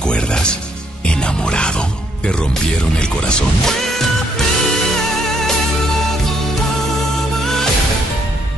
recuerdas? ¿Enamorado? ¿Te rompieron el corazón?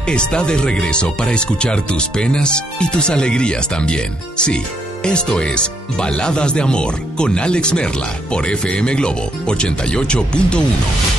Está de regreso para escuchar tus penas y tus alegrías también. Sí, esto es Baladas de Amor con Alex Merla por FM Globo 88.1.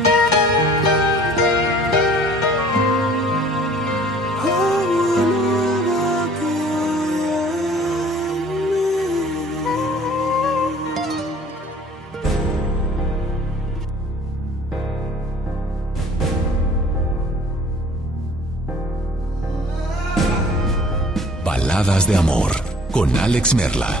De Amor con Alex Merla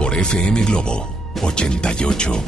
por FM Globo 88.1.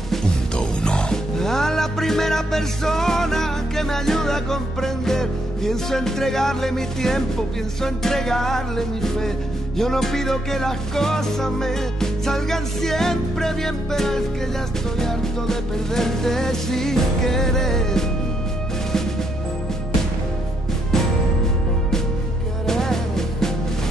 A la primera persona que me ayuda a comprender, pienso entregarle mi tiempo, pienso entregarle mi fe. Yo no pido que las cosas me salgan siempre bien, pero es que ya estoy harto de perderte sin querer.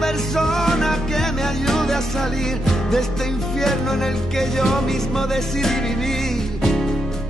Persona que me ayude a salir de este infierno en el que yo mismo decidí vivir.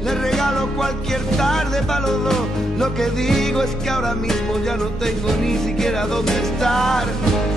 Le regalo cualquier tarde para los dos. Lo que digo es que ahora mismo ya no tengo ni siquiera dónde estar.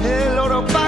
El oro pa'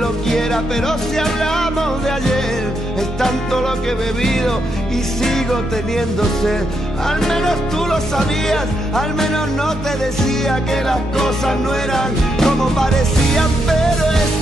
lo quiera, pero si hablamos de ayer, es tanto lo que he bebido y sigo teniendo sed. Al menos tú lo sabías, al menos no te decía que las cosas no eran como parecían,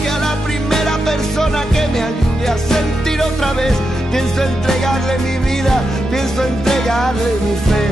que a la primera persona que me ayude a sentir otra vez, pienso entregarle mi vida, pienso entregarle mi fe.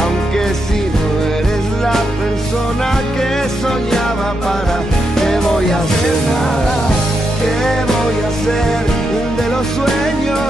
Aunque si no eres la persona que soñaba para qué voy a hacer nada, qué voy a hacer de los sueños,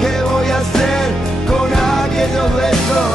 qué voy a hacer con aquellos besos,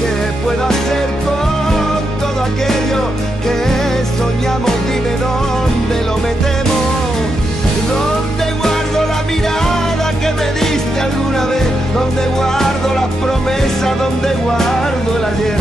qué puedo hacer aquello que soñamos, dime dónde lo metemos, dónde guardo la mirada que me diste alguna vez, dónde guardo las promesas, dónde guardo el ayer,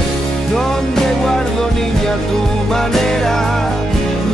dónde guardo niña tu manera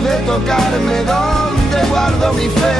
de tocarme, dónde guardo mi fe,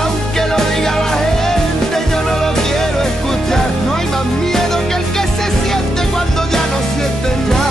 aunque lo diga la gente, yo no lo quiero escuchar, no hay más miedo que el que se siente cuando ya no siente nada.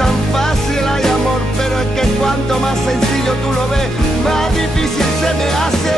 Tan fácil, hay amor, pero es que cuanto más sencillo tú lo ves, más difícil se me hace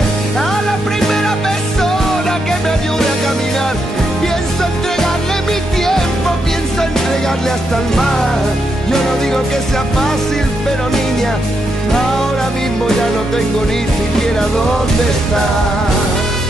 a la primera persona que me ayude a caminar. Pienso entregarle mi tiempo, pienso entregarle hasta el mar. Yo no digo que sea fácil, pero niña, ahora mismo ya no tengo ni siquiera dónde estar.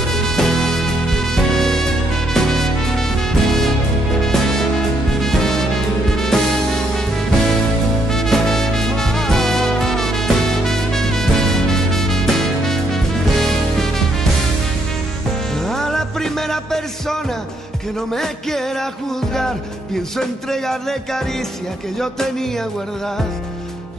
No me quiera juzgar. Pienso entregarle caricia que yo tenía guardadas.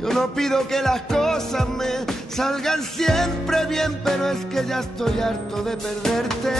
Yo no pido que las cosas me salgan siempre bien, pero es que ya estoy harto de perderte.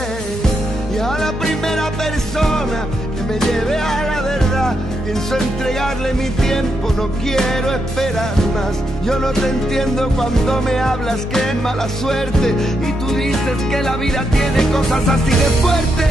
Y a la primera persona que me lleve a la verdad, pienso entregarle mi tiempo, no quiero esperar más. Yo no te entiendo cuando me hablas que es mala suerte y tú dices que la vida tiene cosas así de fuerte.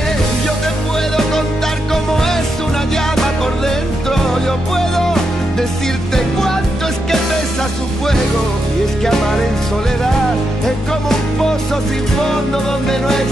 Yo te puedo contar cómo es una llama por dentro, yo puedo decirte cuánto es que pesa su fuego. Y es que amar en soledad es como un pozo sin fondo donde no Dios,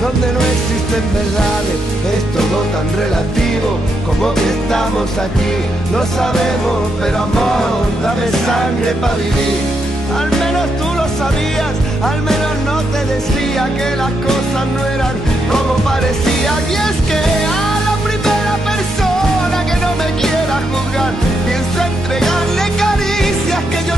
donde no existen verdades. Es todo tan relativo como que estamos aquí. No sabemos, pero amor, dame sangre para vivir. Al menos tú lo sabías, al menos no te decía que las cosas no eran como parecían. Y es que a la primera persona que no me quiera juzgar, pienso entregarle caricias que yo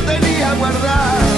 tenía guardadas.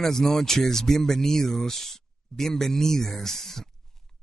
Buenas noches, bienvenidos, bienvenidas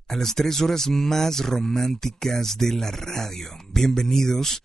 a las tres horas más románticas de la radio. Bienvenidos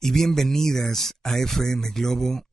y bienvenidas a FM Globo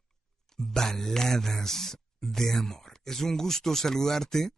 Baladas de Amor. Es un gusto saludarte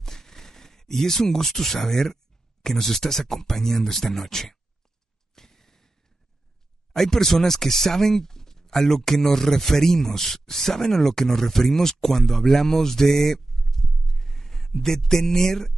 y es un gusto saber que nos estás acompañando esta noche. Hay personas que saben a lo que nos referimos, saben a lo que nos referimos cuando hablamos de de tener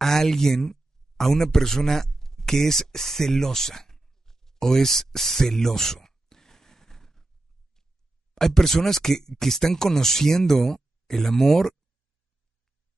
a alguien, a una persona que es celosa o es celoso. Hay personas que, que están conociendo el amor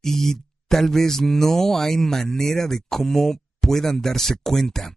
y tal vez no hay manera de cómo puedan darse cuenta.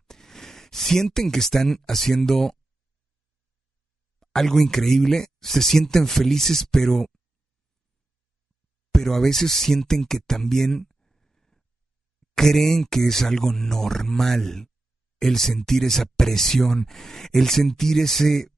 Sienten que están haciendo algo increíble, se sienten felices, pero pero a veces sienten que también creen que es algo normal el sentir esa presión, el sentir ese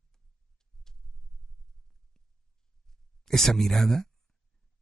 esa mirada,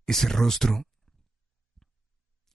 ese rostro.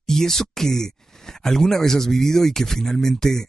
y eso que alguna vez has vivido y que finalmente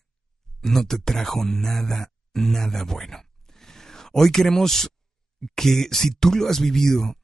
no te trajo nada, nada bueno. Hoy queremos que si tú lo has vivido,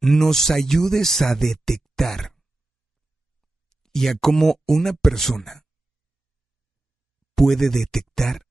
nos ayudes a detectar y a cómo una persona puede detectar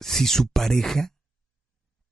si su pareja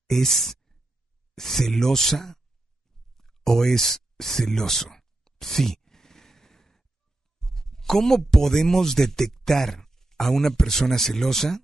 es celosa o es celoso. Sí. ¿Cómo podemos detectar a una persona celosa?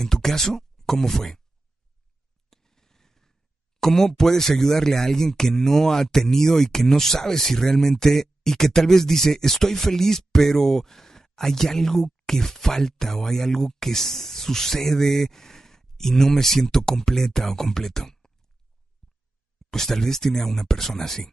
En tu caso, ¿cómo fue? ¿Cómo puedes ayudarle a alguien que no ha tenido y que no sabe si realmente y que tal vez dice, estoy feliz, pero hay algo que falta o hay algo que sucede y no me siento completa o completo? Pues tal vez tiene a una persona así.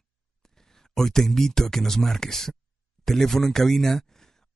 Hoy te invito a que nos marques. Teléfono en cabina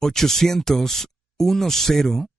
800 10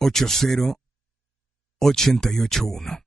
80 881.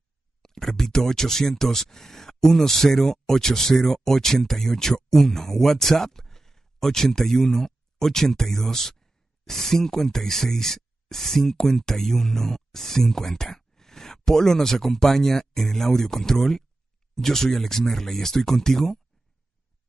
Repito, 800 10 80 881. WhatsApp 81 82 56 51 50. Polo nos acompaña en el audio control. Yo soy Alex Merla y estoy contigo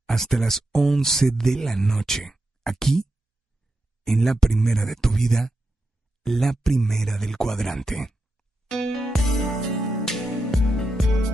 hasta las 11 de la noche, aquí, en la primera de tu vida, la primera del cuadrante.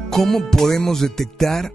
¿Cómo podemos detectar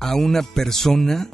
a una persona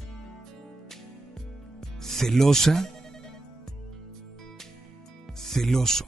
celosa, celoso?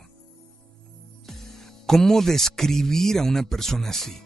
¿Cómo describir a una persona así?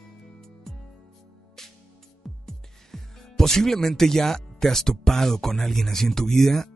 Posiblemente ya te has topado con alguien así en tu vida.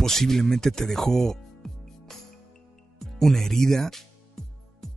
Posiblemente te dejó una herida,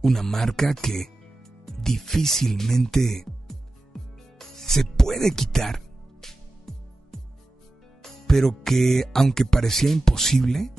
una marca que difícilmente se puede quitar, pero que aunque parecía imposible,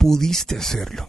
pudiste hacerlo.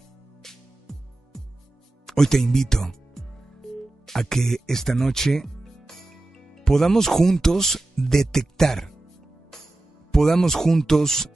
Hoy te invito a que esta noche podamos juntos detectar, podamos juntos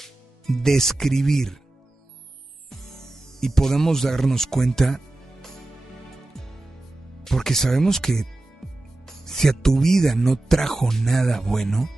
describir y podamos darnos cuenta, porque sabemos que si a tu vida no trajo nada bueno,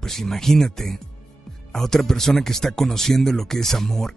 pues imagínate a otra persona que está conociendo lo que es amor,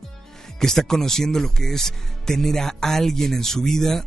que está conociendo lo que es tener a alguien en su vida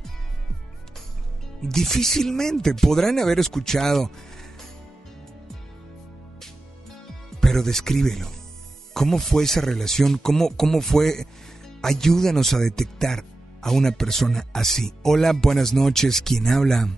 difícilmente podrán haber escuchado. Pero descríbelo. ¿Cómo fue esa relación? ¿Cómo, cómo fue? Ayúdanos a detectar a una persona así. Hola, buenas noches. ¿Quién habla?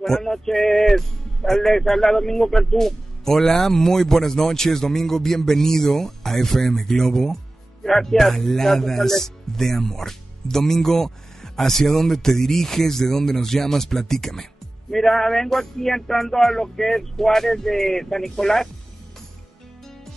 Buenas noches. Alex, habla Domingo Pertú. Hola, muy buenas noches, Domingo. Bienvenido a FM Globo. Gracias. Baladas de amor. Domingo, ¿Hacia dónde te diriges? ¿De dónde nos llamas? Platícame. Mira, vengo aquí entrando a lo que es Juárez de San Nicolás.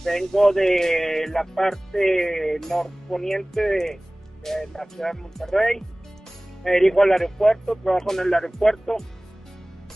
Vengo de la parte norponiente de, la ciudad de Monterrey. Me dirijo al aeropuerto, trabajo en el aeropuerto.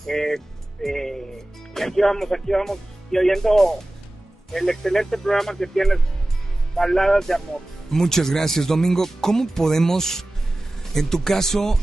Este, y aquí vamos, aquí vamos, y oyendo el excelente programa que tienes, Baladas de Amor. Muchas gracias, Domingo. ¿Cómo podemos en tu caso,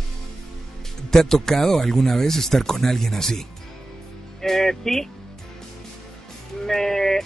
¿te ha tocado alguna vez estar con alguien así? Eh, sí. Me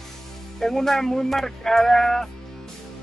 tengo una muy marcada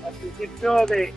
al principio de,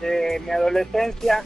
de mi adolescencia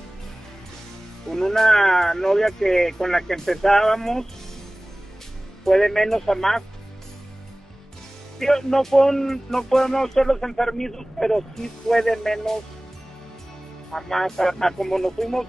con una novia que con la que empezábamos fue de menos a más no fue no podemos ser los enfermizos pero sí fue de menos a más, a, como nos fuimos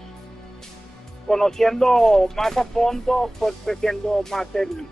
conociendo más a fondo, fue creciendo más el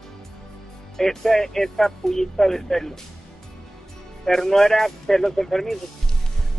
ese, esa pullita de celos. Pero no era celos enfermizos.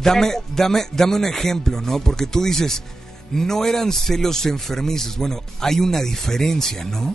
Dame, dame, dame un ejemplo, ¿no? Porque tú dices, no eran celos enfermizos. Bueno, hay una diferencia, ¿no?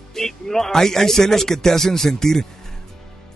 hay, hay, celos que te hacen sentir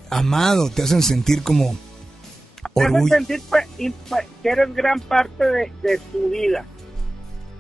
amado, te hacen sentir como Orgullo. sentir pues, pues, que eres gran parte de, de su vida.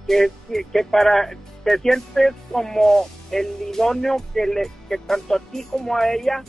Que, que, para te sientes como el idóneo que, le, que tanto a ti como a ella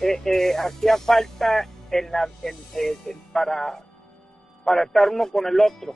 eh, eh, hacía falta en la, para, para estar uno con el otro.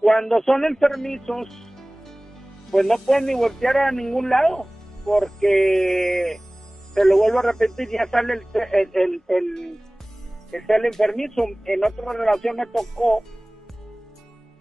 Cuando son enfermizos, pues no pueden ni voltear a ningún lado, porque se lo vuelvo a repetir, ya sale el, el, el, el, enfermizo. En otra relación me tocó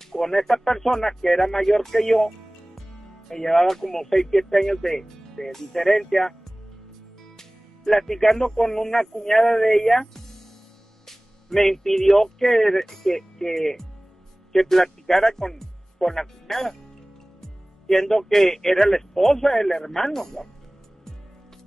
con esta persona que era mayor que yo, me llevaba como 6, 7 años de, diferencia, platicando con una cuñada de ella, me impidió que, que, que, platicara con, con la cuñada, siendo que era la esposa del hermano,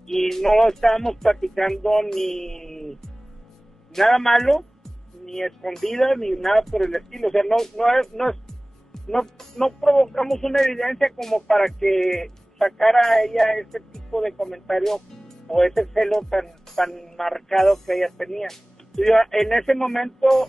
y no estábamos platicando ni nada malo, ni escondida, ni nada por el estilo. O sea, no, no, no, no, no provocamos una evidencia como para que sacara a ella ese tipo de comentario o ese celo tan, tan marcado que ella tenía. Yo en ese momento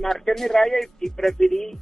marqué mi raya y, y preferí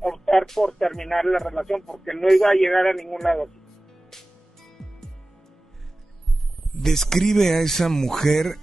optar por terminar la relación porque no iba a llegar a ningún lado. Describe a esa mujer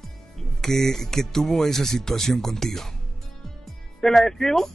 que, que tuvo esa situación contigo. ¿Te la describo?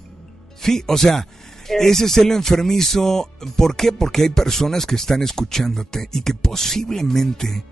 Sí, o sea. Ese celo enfermizo, ¿por qué? Porque hay personas que están escuchándote y que posiblemente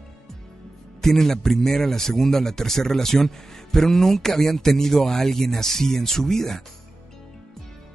tienen la primera, la segunda o la tercera relación, pero nunca habían tenido a alguien así en su vida.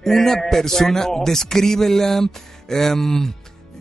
Una eh, persona, descríbela, em,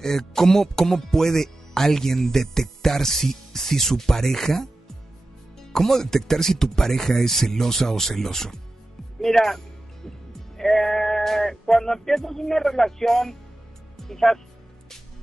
eh, ¿cómo, ¿cómo puede alguien detectar si, si su pareja, cómo detectar si tu pareja es celosa o celoso? Mira, eh, cuando empiezas una relación, quizás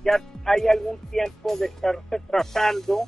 ya hay algún tiempo de estarse tratando,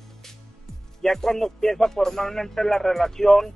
ya cuando empieza formalmente la relación,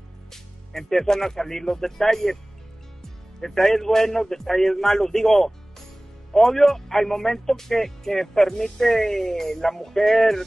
empiezan a salir los detalles, detalles buenos, detalles malos. Digo, obvio, al momento que, que permite la mujer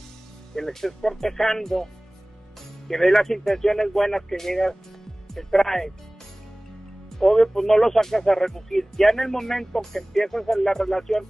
que le estés cortejando, que ve las intenciones buenas que llegas, te trae, obvio, pues no lo sacas a reducir. Ya en el momento que empiezas en la relación,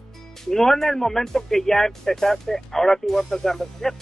no en el momento que ya empezaste, ahora sí voy a empezar a resolver.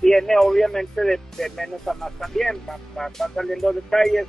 Viene obviamente de, menos a más también, van, saliendo detalles,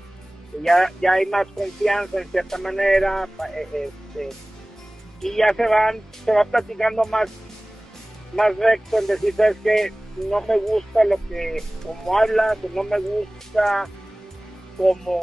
ya, ya hay más confianza en cierta manera, eh, este, y ya se van, se va platicando más, más recto en decir, sabes que no me gusta lo que, como hablas, no me gusta como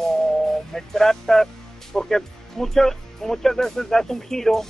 me tratas, porque muchas muchas veces das un giro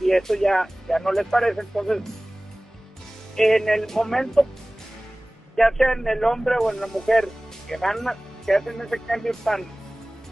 y eso ya, ya no les parece. Entonces, en el momento, ya sea en el hombre o en la mujer, que van que hacen ese cambio tan,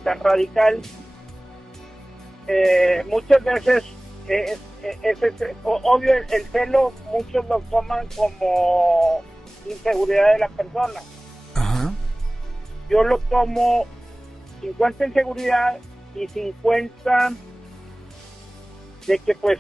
tan radical, eh, muchas veces es, obvio el, celo muchos lo toman como inseguridad de la persona. Yo lo tomo 50 inseguridad y 50 de que pues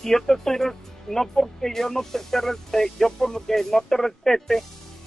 si yo te estoy no porque yo no te, respete, yo por lo que no te respete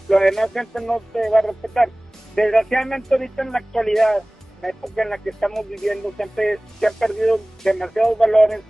la demás gente no te va a respetar. Desgraciadamente ahorita en la actualidad en la época en la que estamos viviendo siempre se han perdido demasiados valores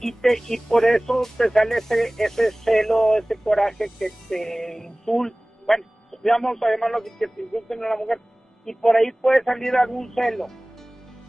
y te y por eso te sale ese ese celo ese coraje que te insulta. Bueno digamos además lo que te insulten a la mujer y por ahí puede salir algún celo.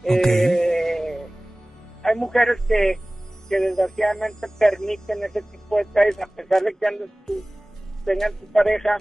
Eh, hay mujeres que, que desgraciadamente permiten ese tipo de detalles a pesar de que andes tu, tengan tu pareja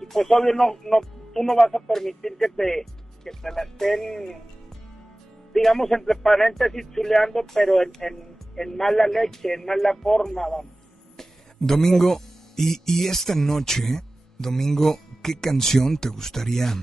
y pues obvio no, no tú no vas a permitir que te, que te la estén digamos entre paréntesis chuleando pero en, en, mala leche, en mala forma vamos. Domingo, y, y esta noche, Domingo, ¿qué canción te gustaría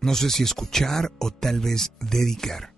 no sé si escuchar o tal vez dedicar.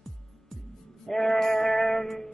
Eh,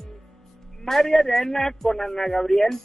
María Arena con Ana Gabriel.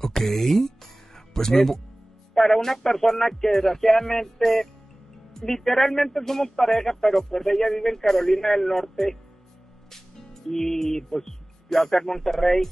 Ok, pues Para una persona que desgraciadamente, literalmente somos pareja, pero pues ella vive en Carolina del Norte y pues yo acá en Monterrey.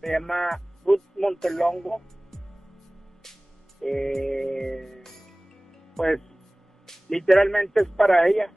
Se llama Ruth Montelongo. Eh, pues literalmente es para ella.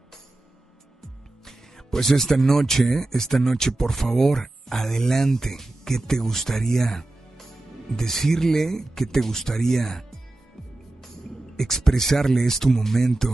Pues esta noche, esta noche, por favor, adelante. ¿Qué te gustaría decirle? ¿Qué te gustaría expresarle? Es tu momento,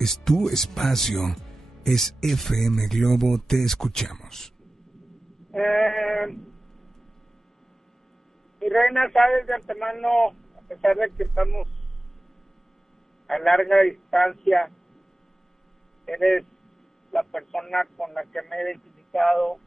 es tu espacio, es FM Globo, te escuchamos. Eh, mi reina, sabes de antemano, a pesar de que estamos a larga distancia, eres la persona con la que me he identificado.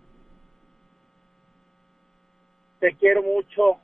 Te quiero mucho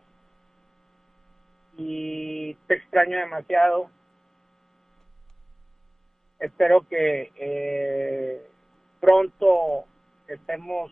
y te extraño demasiado. Espero que eh, pronto estemos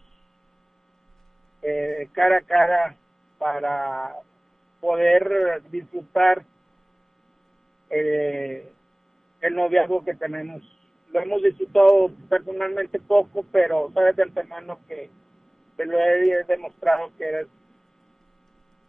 eh, cara a cara para poder disfrutar eh, el noviazgo que tenemos lo hemos disfrutado personalmente poco, pero sabes de antemano que te lo he demostrado que eres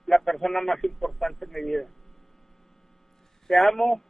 la persona más importante en mi vida. Te amo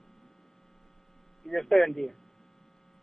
y Dios te bendiga.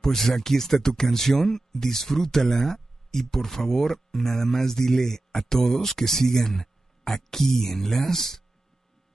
Pues aquí está tu canción, disfrútala y por favor nada más dile a todos que sigan aquí en las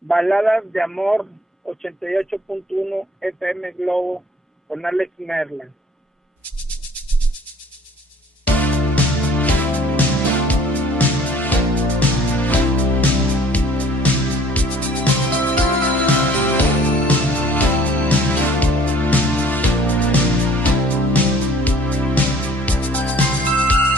Baladas de Amor 88.1 FM Globo con Alex Merla.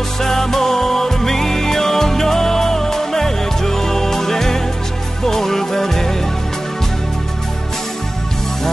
Dios, amor mío, no me llores, volveré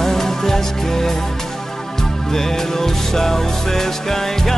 antes que de los sauces caiga.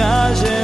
viagem.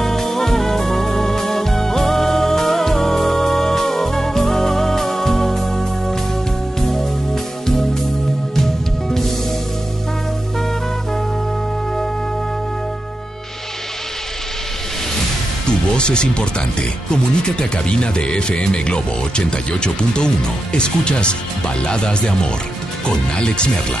Es importante. Comunícate a cabina de FM Globo 88.1. Escuchas Baladas de Amor con Alex Merla.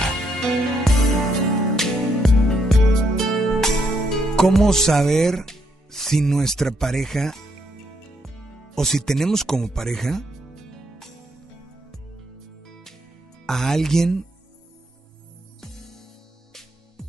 ¿Cómo saber si nuestra pareja o si tenemos como pareja a alguien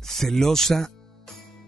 celosa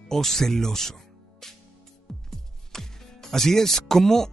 o celoso? Así es, ¿cómo,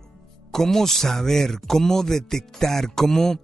cómo saber, cómo detectar, cómo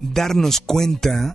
darnos cuenta?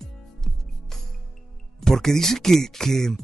Porque dice que, que,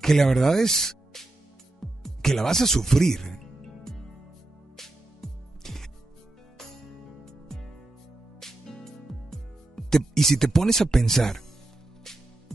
que la verdad es que la vas a sufrir. Y si te pones a pensar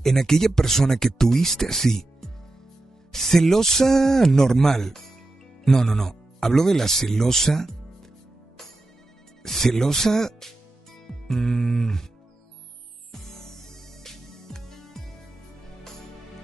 en aquella persona que tuviste así, celosa normal, no, no, no. Hablo de la celosa. Celosa. mm,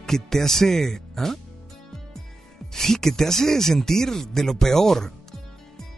que te hace. ¿ah? Sí, que te hace sentir de lo peor.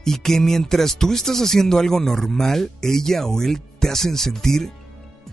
Y que mientras tú estás haciendo algo normal, ella o él te hacen sentir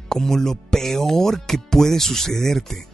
como lo peor que puede sucederte.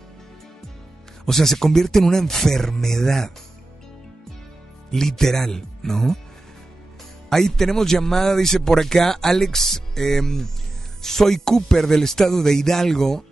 O sea, se convierte en una enfermedad literal, ¿no? Ahí tenemos llamada, dice por acá Alex, em, soy Cooper del estado de Hidalgo.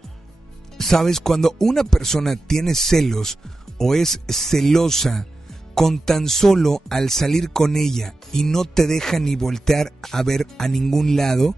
Sabes, cuando una persona tiene celos o es celosa con tan solo al salir con ella y no te deja ni voltear a ver a ningún lado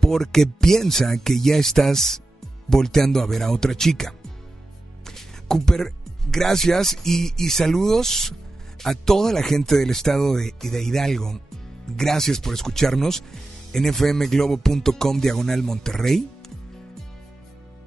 porque piensa que ya estás volteando a ver a otra chica. Cooper, gracias y, y saludos a toda la gente del estado de, Hidalgo. Gracias por escucharnos en fmglobo.com diagonal Monterrey,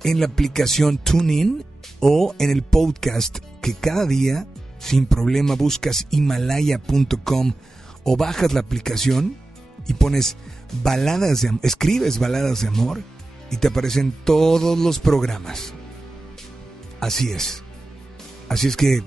en la aplicación TuneIn o en el podcast que cada día sin problema buscas himalaya.com o bajas la aplicación y pones baladas de escribes baladas de amor y te aparecen todos los programas. Así es. Así es que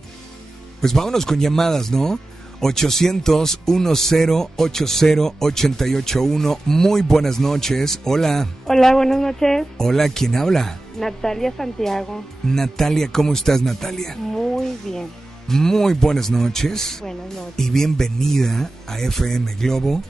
pues vámonos con llamadas, ¿no? 800-1080-881. Muy buenas noches. Hola. Hola, buenas noches. Hola, ¿quién habla? Natalia Santiago. Natalia, ¿cómo estás, Natalia? Muy bien. Muy buenas noches. Buenas noches. Y bienvenida a FM Globo,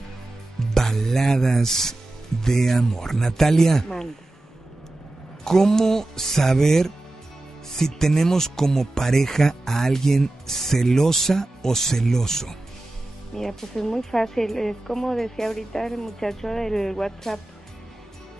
Baladas de Amor. Natalia. ¿cómo saber si tenemos como pareja a alguien celosa o celoso? Mira, pues es muy fácil. Es como decía ahorita el muchacho del WhatsApp.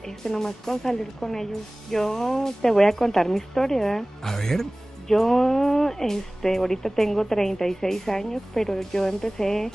Este, nomás con salir con ellos. Yo te voy a contar mi historia, ¿verdad? A ver, Yo, este, ahorita tengo 36 años, pero yo empecé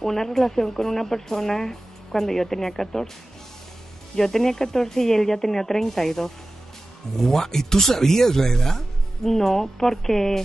una relación con una persona cuando yo tenía 14. Yo tenía 14 y él ya tenía 32. guau, ¿y tú sabías la edad? No, porque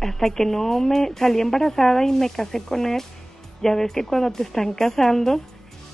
hasta que no me salí embarazada y me casé con él, ya ves que cuando te están casando,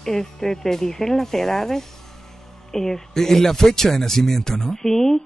este, te dicen las edades. Este, Y la fecha de nacimiento, ¿no? Sí,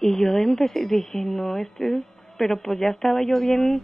y yo empecé, dije, no, este es, pero pues ya estaba yo bien,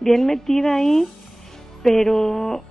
bien metida ahí, pero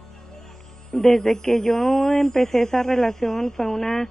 desde que yo empecé esa relación fue una,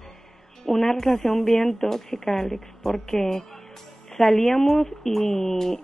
una relación bien tóxica, Alex, porque salíamos y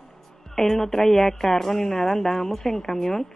él no traía carro ni nada, andábamos en camión.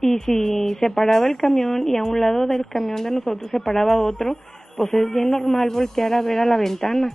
Y si se paraba el camión y a un lado del camión de nosotros se paraba otro, pues es bien normal voltear a ver a la ventana.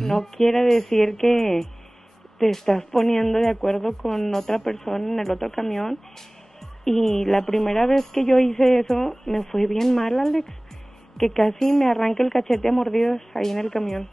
No quiere decir que te estás poniendo de acuerdo con otra persona en el otro camión. Y la primera vez que yo hice eso me fue bien mal, Alex, que casi me arranca el cachete a mordidas ahí en el camión.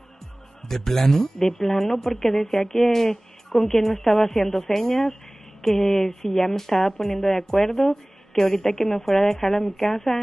¿De plano? De plano, porque decía que con quién no estaba haciendo señas, que si ya me estaba poniendo de acuerdo, que ahorita que me fuera a dejar a mi casa,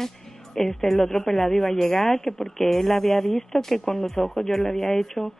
este el otro pelado iba a llegar, que porque él había visto que con los ojos yo le había hecho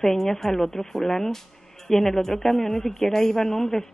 señas al otro fulano y en el otro camión ni siquiera iban hombres.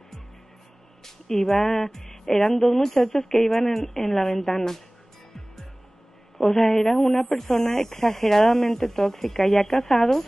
Iba eran dos muchachos que iban en, en la ventana. O sea, era una persona exageradamente tóxica, ya casados,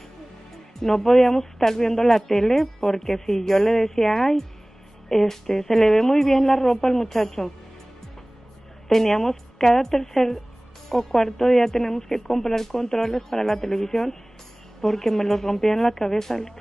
no podíamos estar viendo la tele porque si yo le decía, ay, este, se le ve muy bien la ropa al muchacho, teníamos cada tercer o cuarto día tenemos que comprar controles para la televisión porque me los rompía en la cabeza, Alex.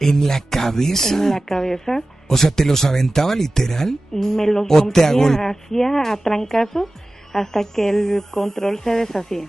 ¿En la cabeza? En la cabeza. O sea, ¿te los aventaba literal? Me los ¿O te rompía, agol- hacía a trancazo hasta que el control se deshacía.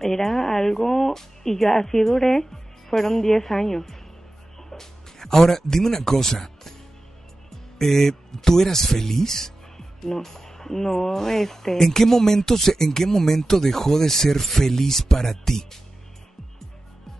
Era algo, y yo así duré, fueron 10 años. Ahora, dime una cosa. Eh, ¿Tú eras feliz? No, no, este... ¿En qué momento se- en qué momento dejó de ser feliz para ti?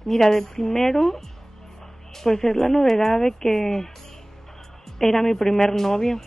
Mira, de primero, pues es la novedad de que era mi primer novio.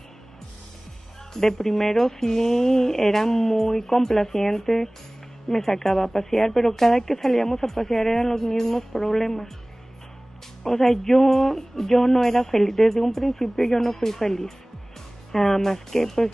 De primero sí era muy complaciente, me sacaba a pasear, pero cada que salíamos a pasear eran los mismos problemas. O sea, yo yo no era feliz, desde un principio yo no fui feliz. Nada más que pues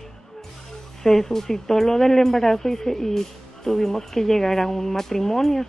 se suscitó lo del embarazo y, se- y tuvimos que llegar a un matrimonio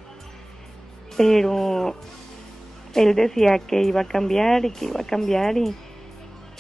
pero él decía que iba a cambiar y que iba a cambiar y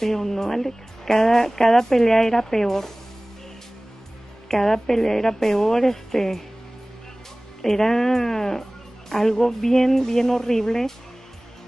pero no Alex cada cada pelea era peor cada pelea era peor este era algo bien bien horrible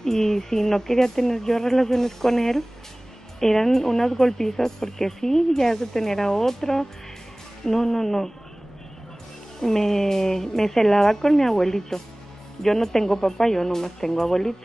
y si no quería tener yo relaciones con él eran unas golpizas porque sí ya has de tener a otro no no no me, me celaba con mi abuelito yo no tengo papá, yo nomás tengo abuelito.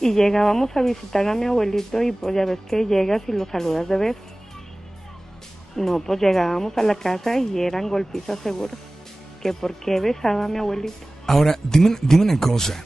Y llegábamos a visitar a mi abuelito y pues ya ves que llegas y lo saludas de beso. No, pues llegábamos a la casa y eran golpizas seguras. Que por qué besaba a mi abuelito. Ahora, dime, dime una cosa.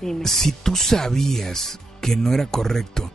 Dime. Si tú sabías que no era correcto,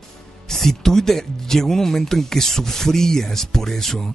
si tú de- llegó un momento en que sufrías por eso,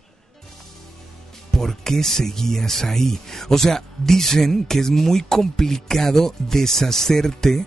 ¿por qué seguías ahí? O sea, dicen que es muy complicado deshacerte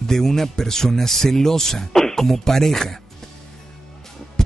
de una persona celosa como pareja.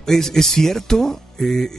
¿Es, es cierto? Eh,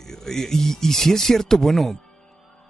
y, y si es cierto, bueno,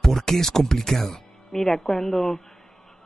¿por qué es complicado? Mira, cuando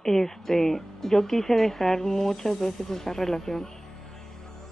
este yo quise dejar muchas veces esa relación,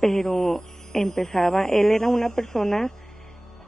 pero empezaba, él era una persona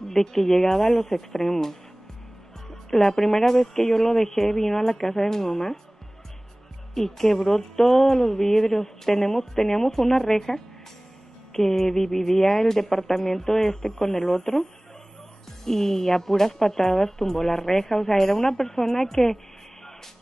de que llegaba a los extremos. La primera vez que yo lo dejé vino a la casa de mi mamá y quebró todos los vidrios. Tenemos teníamos una reja que dividía el departamento este con el otro y a puras patadas tumbó la reja, o sea, era una persona que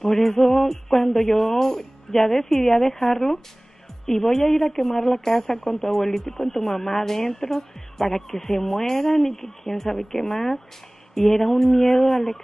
por eso cuando yo ya decidí a dejarlo y voy a ir a quemar la casa con tu abuelito y con tu mamá adentro para que se mueran y que quién sabe qué más y era un miedo, Alex.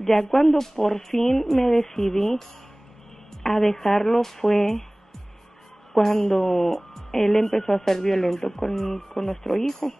Ya cuando por fin me decidí a dejarlo fue cuando él empezó a ser violento con, con nuestro hijo.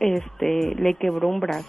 Este, le quebró un brazo.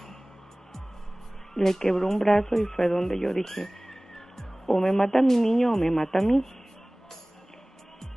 Le quebró un brazo y fue donde yo dije, o me mata mi niño o me mata a mí.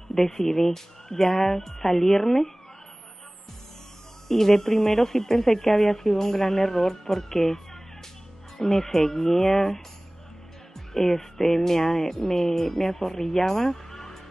Decidí ya salirme y de primero sí pensé que había sido un gran error porque me seguía, este, me, me, me azorrillaba,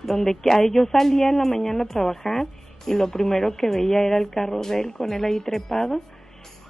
donde yo salía en la mañana a trabajar y lo primero que veía era el carro de él con él ahí trepado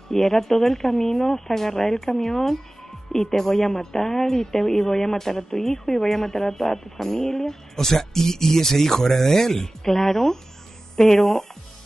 y era todo el camino hasta agarrar el camión y te voy a matar y te y voy a matar a tu hijo y voy a matar a toda tu familia. O sea, y, y ese hijo era de él. Claro, pero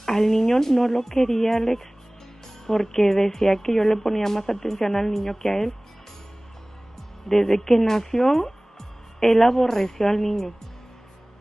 al niño no lo quería Alex porque decía que yo le ponía más atención al niño que a él. Desde que nació, él aborreció al niño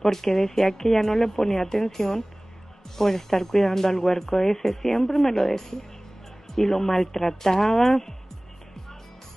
porque decía que ya no le ponía atención por estar cuidando al huerco ese. Siempre me lo decía y lo maltrataba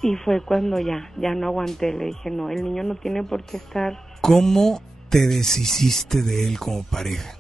y fue cuando ya, ya no aguanté. Le dije, no, el niño no tiene por qué estar ¿Cómo te deshiciste de él como pareja?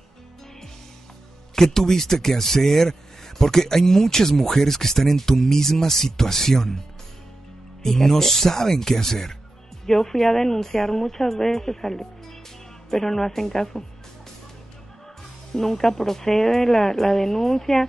¿Qué tuviste que hacer? Porque hay muchas mujeres que están en tu misma situación y no saben qué hacer. Yo fui a denunciar muchas veces, Alex, pero no hacen caso. Nunca procede la, la denuncia,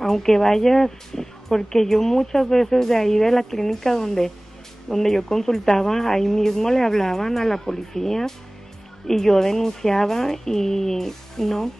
aunque vayas, porque yo muchas veces de ahí de la clínica donde, donde yo consultaba, ahí mismo le hablaban a la policía y yo denunciaba y no,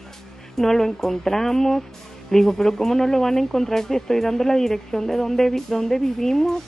no lo encontramos. Le digo, pero ¿cómo no lo van a encontrar si estoy dando la dirección de dónde, vi- vivimos?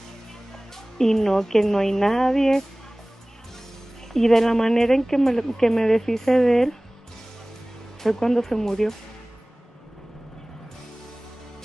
Y no, que no hay nadie. Y de la manera en que me, que me deshice de él fue cuando se murió.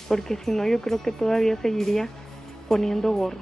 Porque si no, yo creo que todavía seguiría poniendo gorro.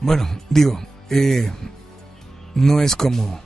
Bueno, digo, eh, no es como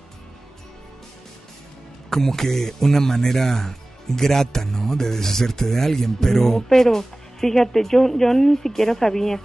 como que una manera grata, ¿no? De deshacerte de alguien, pero No, pero fíjate, yo yo ni siquiera sabía,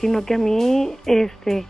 sino que a mí, este,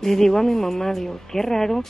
le digo a mi mamá, digo, qué raro,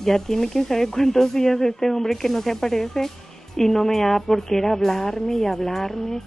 ya tiene quién sabe cuántos días este hombre que no se aparece y no me da porque era hablarme y hablarme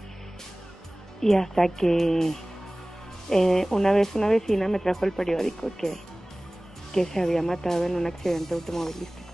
y hasta que eh, una vez una vecina me trajo el periódico que que se había matado en un accidente automovilístico.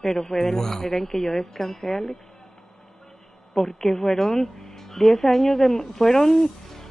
Pero fue de Wow. la manera en que yo descansé, Alex porque fueron 10 años de fueron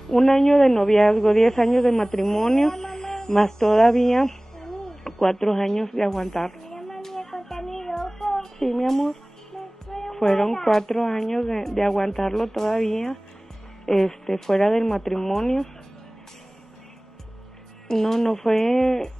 un año de noviazgo, 10 años de matrimonio, más todavía cuatro años de aguantar. Sí, mi amor. Fueron cuatro años de, de aguantarlo todavía, este, fuera del matrimonio. No, no fue.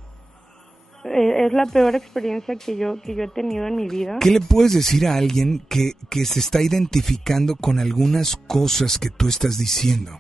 eh, Es la peor experiencia que yo que yo he tenido en mi vida. ¿qué le puedes decir a alguien que, que se está identificando con algunas cosas que tú estás diciendo?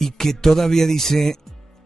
Y que todavía dice,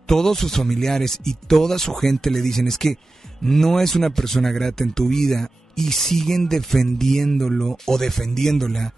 todos sus familiares y toda su gente le dicen, es que no es una persona grata en tu vida y siguen defendiéndolo o defendiéndola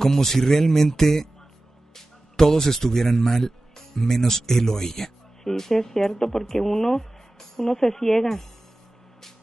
como si realmente todos estuvieran mal menos él o ella. Sí, sí es cierto, porque uno, uno se ciega,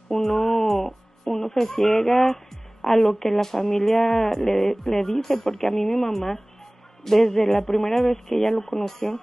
uno, uno se ciega a lo que la familia le, le dice, porque a mí mi mamá, desde la primera vez que ella lo conoció,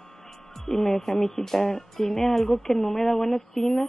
y me decía, mi hijita, tiene algo que no me da buena espina,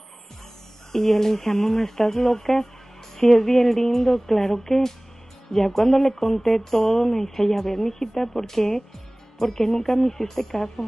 y yo le decía, mamá, ¿estás loca? Sí, es bien lindo, claro que ya cuando le conté todo, me dice, ya ves, mijita, ¿por qué? ¿Por qué nunca me hiciste caso?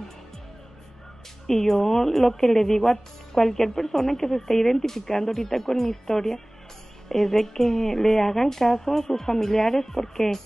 Y yo lo que le digo a cualquier persona que se esté identificando ahorita con mi historia es de que le hagan caso a sus familiares porque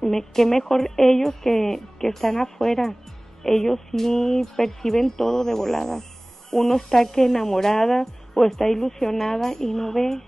me, qué mejor ellos que, que están afuera. Ellos sí perciben todo de volada. Uno está que enamorada o está ilusionada y no ve.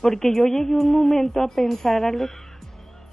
Porque yo llegué un momento a pensar, Alex,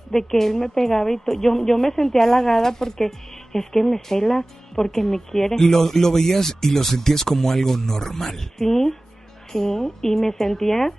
de que él me pegaba y yo, yo me sentía halagada porque es que me cela, porque me quiere. Lo, lo veías y lo sentías como algo normal. Sí, sí, y me sentía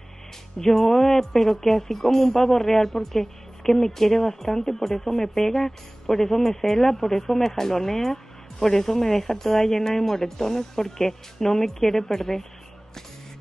yo, eh, pero que así como un pavo real, porque que me quiere bastante, por eso me pega, por eso me cela, por eso me jalonea, por eso me deja toda llena de moretones, porque no me quiere perder.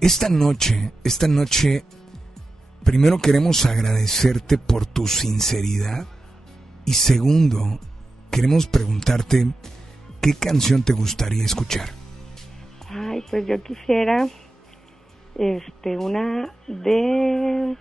Esta noche, esta noche, primero queremos agradecerte por tu sinceridad y segundo, queremos preguntarte qué canción te gustaría escuchar. Ay, pues yo quisiera, este, una de,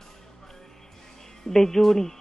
de Yuri,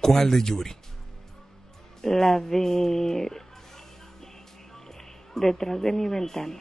¿Cuál de Yuri? la de detrás de mi ventana.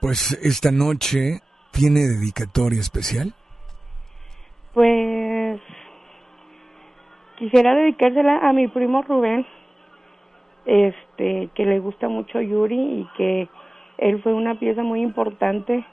Pues esta noche tiene dedicatoria especial. Pues quisiera dedicársela a mi primo Rubén, este, que le gusta mucho Yuri y que él fue una pieza muy importante,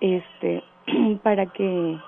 este, para que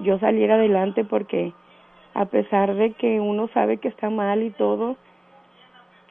yo saliera adelante porque a pesar de que uno sabe que está mal y todo,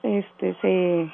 este, se,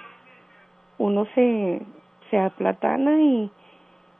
uno se, se aplatana y,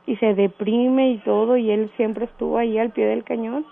y se deprime y todo y él siempre estuvo ahí al pie del cañón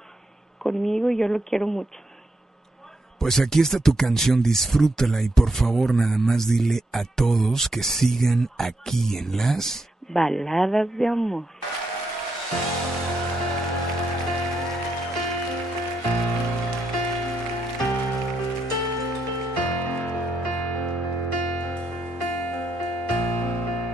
conmigo y yo lo quiero mucho. Pues aquí está tu canción, disfrútala y por favor nada más dile a todos que sigan aquí en las... Baladas de amor.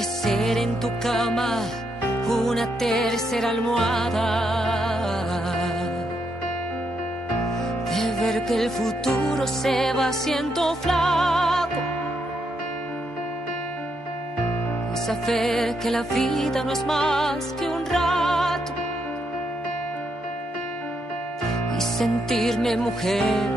De ser en tu cama una tercera almohada. De ver que el futuro se va haciendo flaco. Y saber que la vida no es más que un rato. Y sentirme mujer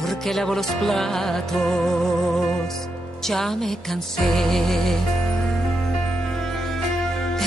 porque lavo los platos. Ya me cansé de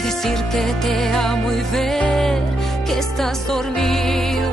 decir que te amo y ver que estás dormido.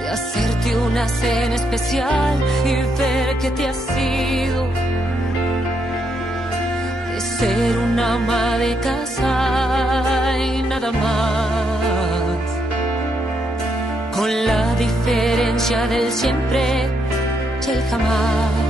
De hacerte una cena especial y ver que te has ido. De ser una ama de casa y nada más. Con la diferencia del siempre y el jamás.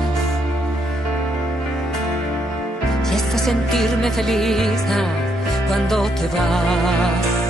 Sentirme feliz ah, cuando te vas.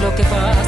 Lo que pasa.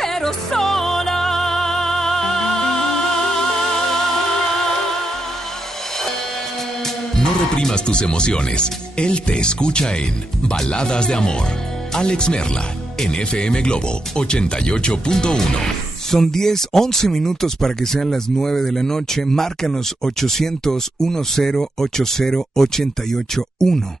Reprimas tus emociones. Él te escucha en Baladas de Amor. Alex Merla, en FM Globo 88.1. Son 10, 11 minutos para que sean las 9 de la noche. Márcanos 800 10 80 881.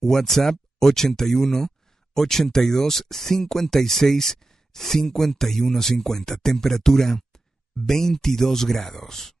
WhatsApp 81 82 56 51 50. Temperatura 22 grados.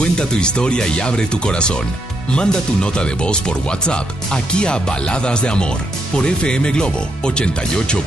Cuenta tu historia y abre tu corazón. Manda tu nota de voz por WhatsApp aquí a Baladas de Amor por FM Globo 88.1.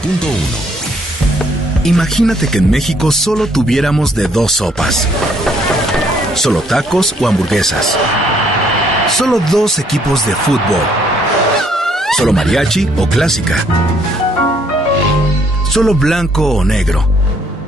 Imagínate que en México solo tuviéramos de dos sopas. Solo tacos o hamburguesas. Solo dos equipos de fútbol. Solo mariachi o clásica. Solo blanco o negro.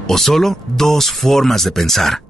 O solo dos formas de pensar.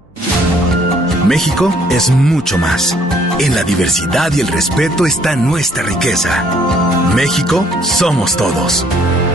México es mucho más. En la diversidad y el respeto está nuestra riqueza. México somos todos.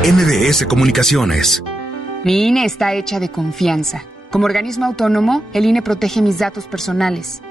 MBS Comunicaciones. Mi INE está hecha de confianza. Como organismo autónomo, el INE protege mis datos personales.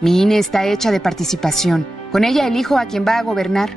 Mi INE está hecha de participación. Con ella elijo a quien va a gobernar.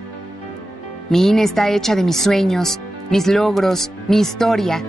Mi INE está hecha de mis sueños, mis logros, mi historia.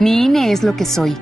Mi INE es lo que soy.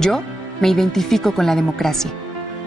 Yo me identifico con la democracia.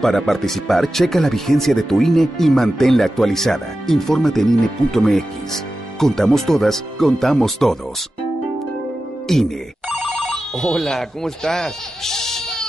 Para participar, checa la vigencia de tu INE y manténla actualizada. Infórmate en INE.mx. Contamos todas, contamos todos. INE. Hola, ¿cómo estás?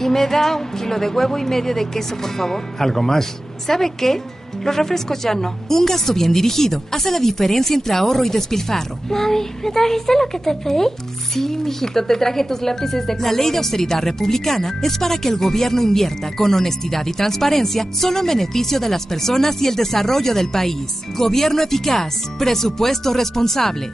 Y me da un kilo de huevo y medio de queso, por favor. ¿Algo más? ¿Sabe qué? Los refrescos ya no. Un gasto bien dirigido hace la diferencia entre ahorro y despilfarro. Mami, ¿me trajiste lo que te pedí? Sí, mijito, te traje tus lápices de La ley de austeridad republicana es para que el gobierno invierta con honestidad y transparencia solo en beneficio de las personas y el desarrollo del país. Gobierno eficaz, presupuesto responsable,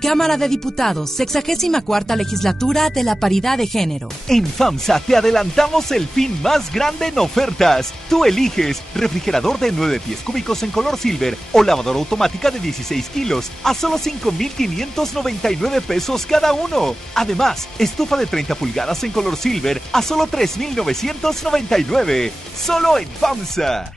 Cámara de Diputados, 64 legislatura de la paridad de género. En FAMSA te adelantamos el fin más grande en ofertas. Tú eliges refrigerador de 9 pies cúbicos en color silver o lavadora automática de 16 kilos a solo 5,599 pesos cada uno. Además, estufa de 30 pulgadas en color silver a solo 3,999. Solo en FAMSA.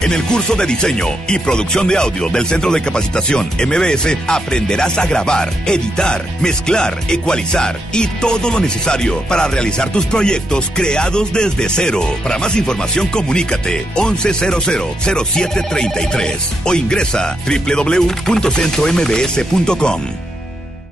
En el curso de diseño y producción de audio del Centro de Capacitación MBS aprenderás a grabar, editar, mezclar, ecualizar y todo lo necesario para realizar tus proyectos creados desde cero. Para más información comunícate 11000733 o ingresa www.centrombs.com.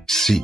Sí.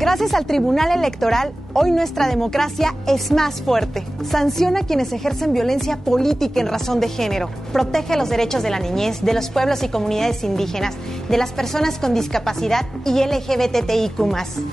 Gracias al Tribunal Electoral, hoy nuestra democracia es más fuerte. Sanciona a quienes ejercen violencia política en razón de género. Protege los derechos de la niñez, de los pueblos y comunidades indígenas, de las personas con discapacidad y LGBTIQ.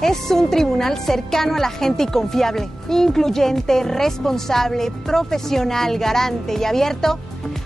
Es un tribunal cercano a la gente y confiable, incluyente, responsable, profesional, garante y abierto.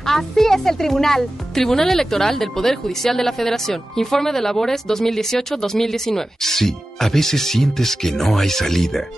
Así es el tribunal. Tribunal Electoral del Poder Judicial de la Federación. Informe de labores 2018-2019. Sí, a veces sientes que no hay salida.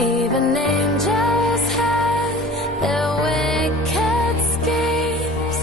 Even angels have their wicked schemes,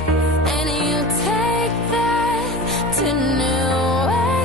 and you take that to new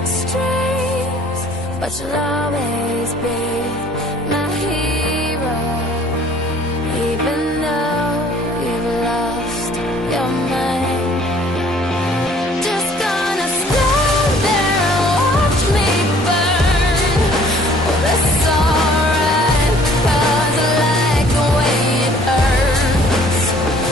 extremes. But you'll always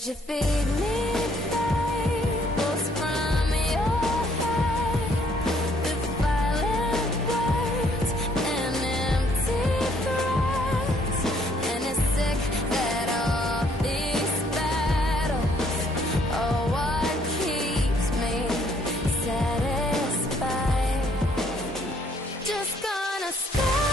such a figment.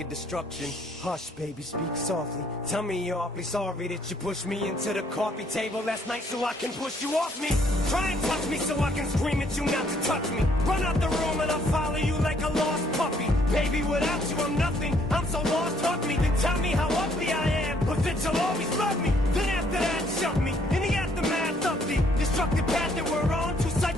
Of destruction. Hush, baby, speak softly. Tell me you're awfully sorry that you pushed me into the coffee table last night so I can push you off me. Try and touch me so I can scream at you not to touch me. Run out the room and I'll follow you like a lost puppy. Baby, without you, I'm nothing.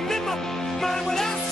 It, cause with you I'm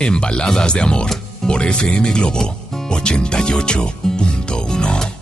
en Baladas de Amor por FM Globo 88.1.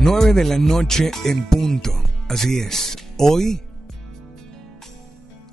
9 de la noche en punto. Así es. Hoy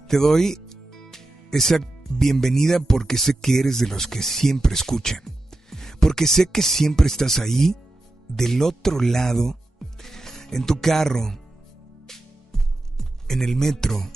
te doy esa bienvenida porque sé que eres de los que siempre escuchan. Porque sé que siempre estás ahí, del otro lado, en tu carro, en el metro,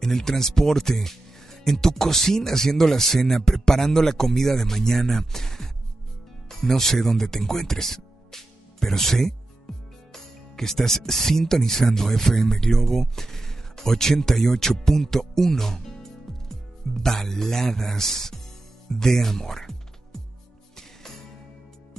en el transporte, en tu cocina haciendo la cena, preparando la comida de mañana. No sé dónde te encuentres, pero sé que estás sintonizando FM Globo 88.1 Baladas de Amor.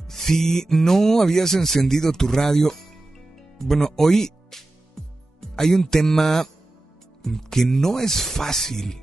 Si no habías encendido tu radio, bueno, hoy hay un tema que no es fácil,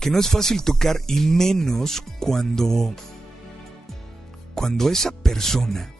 que no es fácil tocar y menos cuando, cuando esa persona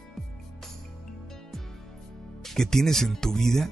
que tienes en tu vida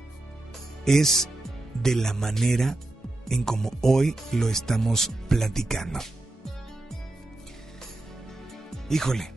es de la manera en como hoy lo estamos platicando. Híjole,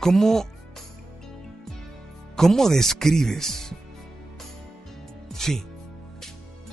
¿cómo, cómo describes?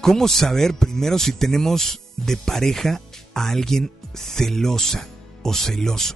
¿Cómo saber primero si tenemos de pareja a alguien celosa o celoso?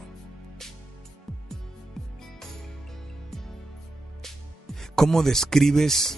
¿Cómo describes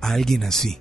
a alguien así?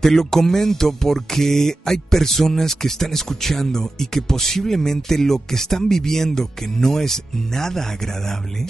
Te lo comento porque hay personas que están escuchando y que posiblemente lo que están viviendo, que no es nada agradable,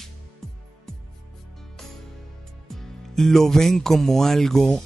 lo ven como algo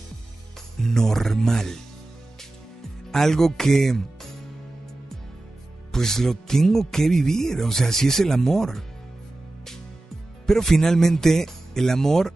normal. Algo que, pues lo tengo que vivir, o sea, así es el amor. Pero finalmente el amor,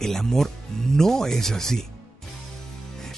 el amor no es así.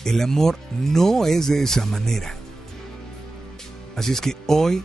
El amor no es de esa manera. Así es que hoy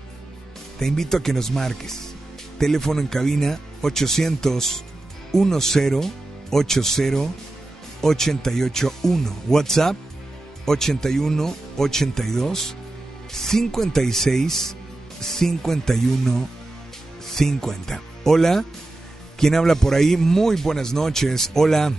te invito a que nos marques. Teléfono en cabina 800 10 80 881. WhatsApp 81 82 56 51 50. Hola, ¿quién habla por ahí? Muy buenas noches. Hola.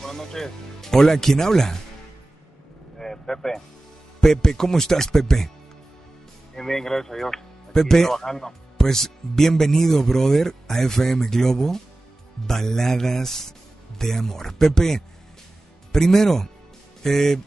Buenas noches. Hola, ¿quién habla? Eh, Pepe. Pepe, ¿cómo estás, Pepe? Bien, bien, gracias a Dios. Aquí Pepe, trabajando. pues bienvenido, brother, a FM Globo, Baladas de Amor. Pepe, primero, eh,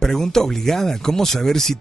pregunta obligada, ¿cómo saber si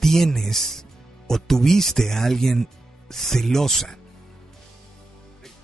tienes o tuviste a alguien celosa?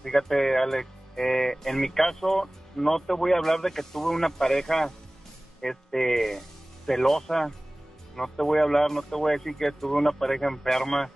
Fíjate, Alex, eh, en mi caso no te voy a hablar de que tuve una pareja este celosa, no te voy a hablar, no te voy a decir que tuve una pareja enferma,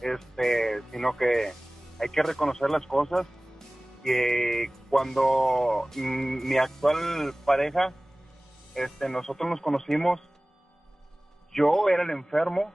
este, sino que hay que reconocer las cosas que cuando mm, mi actual pareja este nosotros nos conocimos yo era el enfermo,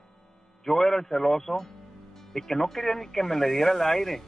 yo era el celoso, de que no quería ni que me le diera el aire.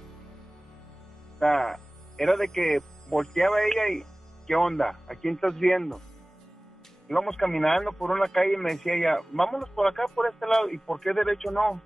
O sea, era de que volteaba ella y, ¿qué onda? ¿A quién estás viendo? Íbamos caminando por una calle y me decía ella, vámonos por acá, por este lado. ¿Y por qué derecho no?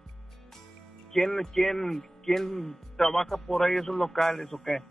¿Quién, quién, quién trabaja por ahí esos locales o qué?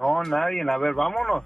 No, nadie. A ver, vámonos.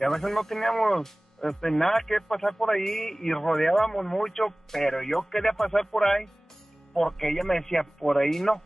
Y a veces no teníamos este, nada que pasar por ahí y rodeábamos mucho, pero yo quería pasar por ahí porque ella me decía, por ahí no.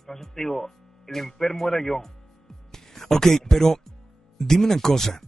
Entonces te digo, el enfermo era yo. Ok, pero dime una cosa.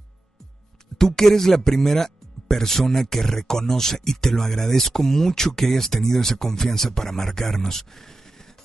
Tú que eres la primera persona que reconoce, y te lo agradezco mucho que hayas tenido esa confianza para marcarnos.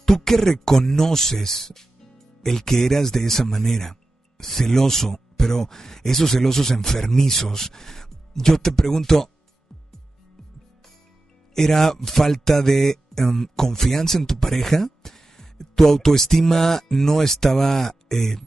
Tú que reconoces el que eras de esa manera, celoso, pero esos celosos enfermizos, yo te pregunto, ¿era falta de em, confianza en tu pareja? ¿Tu autoestima no estaba eh,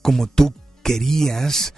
como tú querías?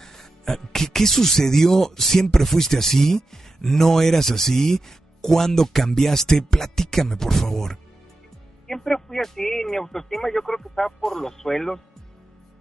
Ah, ¿Qué, ¿Qué sucedió? ¿Siempre fuiste así? ¿No eras así? ¿Cuándo cambiaste? Platícame, por favor. Fui así, mi autoestima yo creo que estaba por los suelos.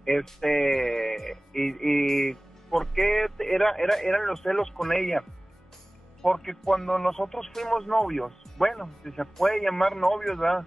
Este, y, y ¿por qué era, era, eran los celos con ella? Porque cuando nosotros fuimos novios, bueno, si se puede llamar novios, ¿verdad?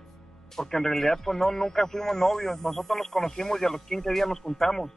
Porque en realidad, pues no, nunca fuimos novios. Nosotros nos conocimos y a los 15 días nos juntamos.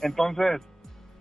Entonces,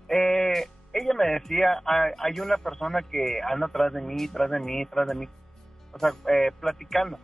eh, ella me decía, hay, hay una persona que anda atrás de mí, atrás de mí, atrás de mí. O sea, eh, platicando.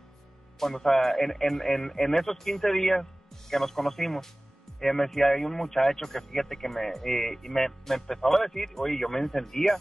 Cuando, o sea, en, en, en, esos 15 días que nos conocimos, ella me decía, hay un muchacho que fíjate que me... eh, y me, me empezaba a decir, oye, yo me encendía.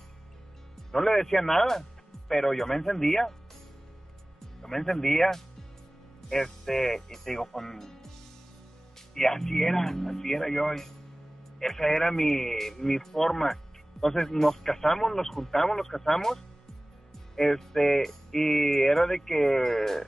No le decía nada, pero yo me encendía. Yo me encendía. Este, y te digo, con... Y así era, así era yo. esa era mi, mi forma. Entonces nos casamos, nos juntamos, nos casamos. Este, y era de que,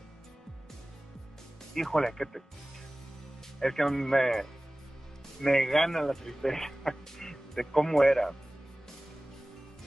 híjole, que te, es que me, me gana la tristeza de cómo era.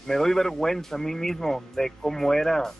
Me doy vergüenza a mí mismo de cómo era,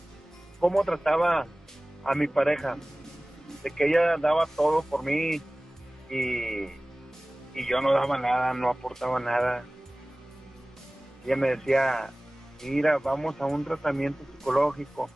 cómo trataba a mi pareja. de que ella daba todo por mí y, y yo no daba nada, no aportaba nada. Ella me decía, mira, vamos a un tratamiento psicológico.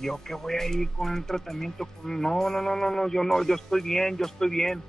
Yo que voy a ir con un tratamiento, no, no, no, no, no, yo no, yo estoy bien, yo estoy bien.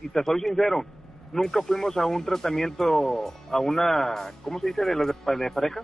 Y te soy sincero, nunca fuimos a un tratamiento, a una, ¿cómo se dice? De, las de, de pareja.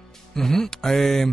Eh,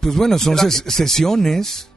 pues bueno, son ses- sesiones.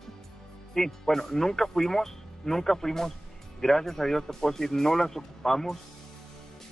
Sí, bueno, nunca fuimos, nunca fuimos. Gracias a Dios te puedo decir, no las ocupamos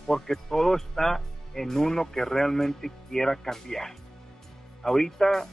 porque todo está en uno que realmente quiera cambiar. Ahorita,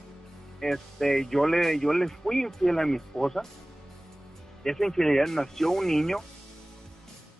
este, yo le, yo le fui infiel a mi esposa. Esa infidelidad nació un niño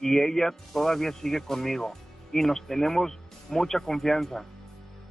y ella todavía sigue conmigo y nos tenemos mucha confianza,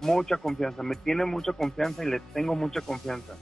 mucha confianza. Me tiene mucha confianza y le tengo mucha confianza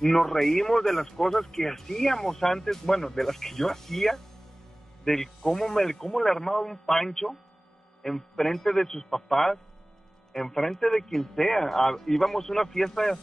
nos reímos de las cosas que hacíamos antes, bueno, de las que yo hacía, del cómo me cómo le armaba un pancho enfrente de sus papás, enfrente de quien sea. Ah, íbamos a una fiesta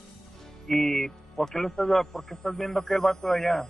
y ¿por qué lo estás por qué estás viendo aquel vato de allá?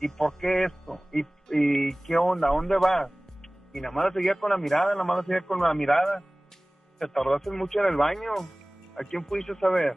¿Y por qué esto? ¿Y, y qué onda? ¿A dónde vas? Y nada más seguía con la mirada, nada más seguía con la mirada. Te tardaste mucho en el baño. ¿A quién fuiste a ver?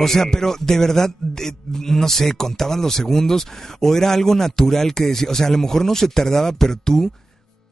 O sea, pero de verdad, de- no sé, contaban los segundos o era algo natural que decía, o sea, a lo mejor no se tardaba, pero tú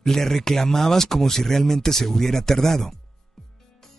le reclamabas como si realmente se hubiera tardado.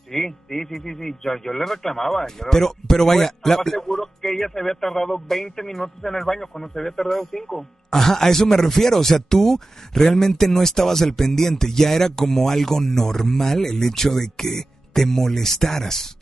Sí, sí, sí, sí, sí. Yo, yo le reclamaba. Yo Pero- pero vaya, Yo la- estaba seguro que ella se había tardado 20 minutos en el baño cuando se había tardado 5. Ajá, a eso me refiero, o sea, tú realmente no estabas al pendiente, ya era como algo normal el hecho de que te molestaras.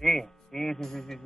Sí, sí, sí, sí, sí, sí.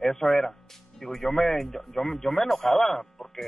Eso era. Digo, yo me, yo, yo, yo me enojaba porque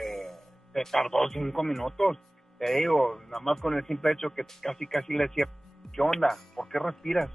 se tardó 5 minutos. Te digo, nada más con el simple hecho que casi, casi le decía, ¿qué onda? ¿Por qué respiras?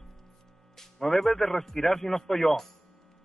No debes de respirar si no estoy yo.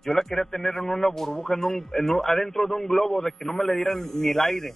Yo la quería tener en una burbuja, en un, en un- adentro de un globo, de que no me le dieran ni el aire.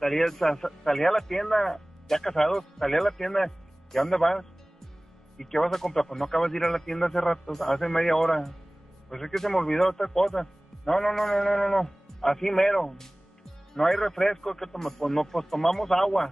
Salía, sa- sa- salía a la tienda, ya casados, salía a la tienda, ¿y a dónde vas? ¿Y qué vas a comprar? Pues no acabas de ir a la tienda hace rato, hace media hora. Pues es que se me olvidó otra cosa. No, no, no, no, no, no, no. Así mero. No hay refresco que pues no, pues tomamos agua.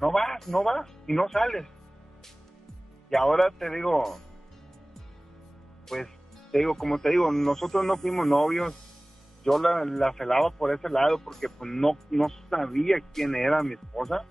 No vas, no vas y no sales. Y ahora te digo, pues te digo, como te digo, nosotros no fuimos novios. Yo la, la celaba por ese lado porque pues no, no sabía quién era mi esposa.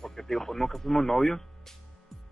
Porque te digo, pues nunca fuimos novios.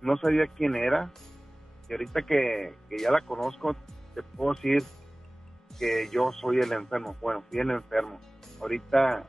No sabía quién era. Y ahorita que ya la conozco, te puedo decir que yo soy el enfermo. Bueno, fui el enfermo. Ahorita,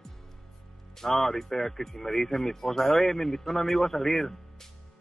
no, ahorita que si me dice mi esposa, oye, me invitó un amigo a salir,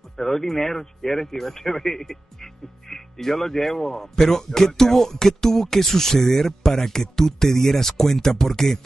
pues te doy dinero si quieres y vete, ve". y yo lo llevo. Pero, ¿qué tuvo, ¿qué tuvo que suceder para que tú te dieras cuenta? Porque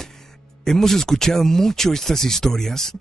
hemos escuchado mucho estas historias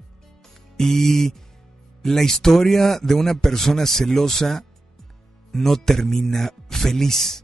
y la historia de una persona celosa no termina feliz.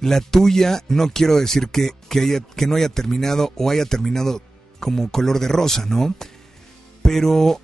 La tuya, no quiero decir que, que, haya- que no haya terminado o haya terminado como color de rosa, ¿no? Pero,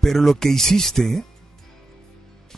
pero lo que hiciste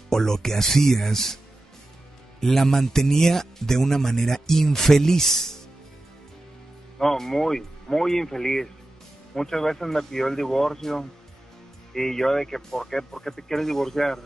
o lo que hacías la mantenía de una manera infeliz. No, muy, muy infeliz. Muchas veces me pidió el divorcio y yo de que, ¿por qué, por qué te quieres divorciar?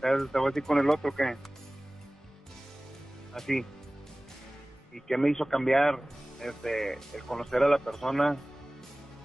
¿Te vas a ir con el otro qué? Así. ¿Y qué me hizo cambiar? Este, el conocer a la persona.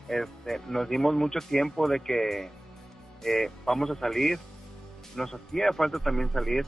Este, nos dimos mucho tiempo de que eh, vamos a salir. Nos hacía falta también salir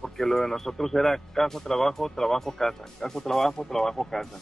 porque lo de nosotros era casa, trabajo, trabajo, casa. Casa, trabajo, trabajo, casa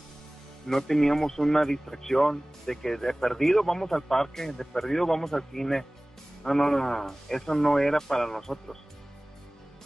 no teníamos una distracción de que de perdido vamos al parque, de perdido vamos al cine. No, no, no, no, eso no era para nosotros.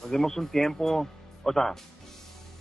Nos dimos un tiempo, o sea,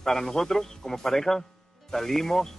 para nosotros como pareja salimos,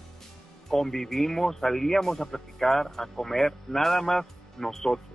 convivimos, salíamos a platicar, a comer, nada más nosotros.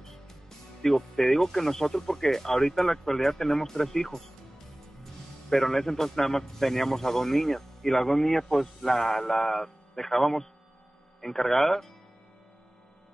Digo, te digo que nosotros porque ahorita en la actualidad tenemos tres hijos, pero en ese entonces nada más teníamos a dos niñas y las dos niñas pues la, la dejábamos encargadas,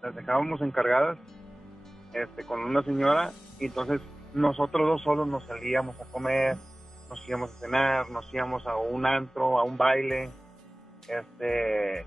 las dejábamos encargadas este, con una señora y entonces nosotros dos solos nos salíamos a comer, nos íbamos a cenar, nos íbamos a un antro, a un baile Este,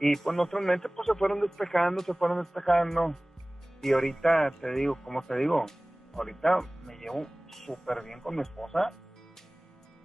y pues nuestras mentes pues se fueron despejando, se fueron despejando. Y ahorita te digo, como te digo, ahorita me llevo súper bien con mi esposa.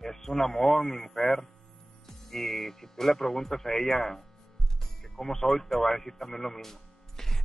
Es un amor, mi mujer. Y si tú le preguntas a ella que cómo soy, te va a decir también lo mismo.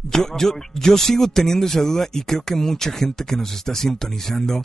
Yo, yo, yo sigo teniendo esa duda y creo que mucha gente que nos está sintonizando,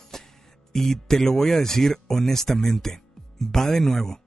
y te lo voy a decir honestamente, va de nuevo.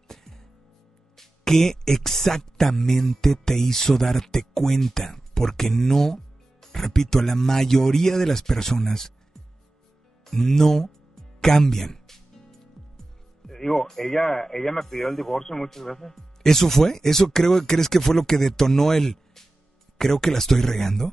¿Qué exactamente te hizo darte cuenta? Porque no, repito, la mayoría de las personas no cambian. Digo, ella, ella me pidió el divorcio muchas veces. ¿Eso fue? ¿Eso creo, crees que fue lo que detonó el creo que la estoy regando?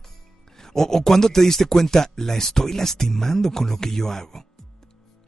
¿O, o cuando te diste cuenta, la estoy lastimando con lo que yo hago?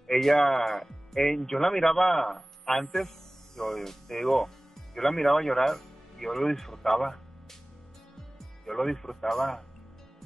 Ella, eh, yo la miraba antes, yo te digo, yo la miraba llorar y yo lo disfrutaba. Yo lo disfrutaba.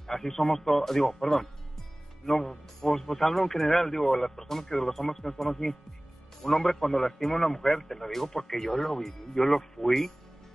Así somos todos, digo, perdón. No, pues, pues hablo en general, digo, las personas que los hombres que son así. Un hombre cuando lastima a una mujer, te lo digo porque yo lo viví, yo lo fui.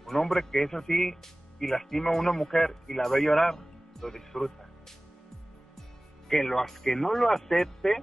Un hombre que es así y lastima a una mujer y la ve llorar, lo disfruta. Que, lo, que no lo acepte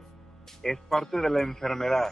es parte de la enfermedad.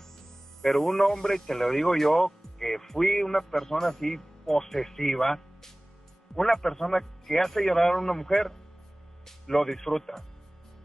Pero un hombre, te lo digo yo, que fui una persona así posesiva, una persona que hace llorar a una mujer, lo disfruta,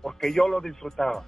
porque yo lo disfrutaba.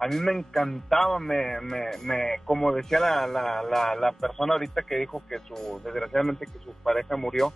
A mí me encantaba, me, me, me como decía la, la, la, la, persona ahorita que dijo que su, desgraciadamente que su pareja murió,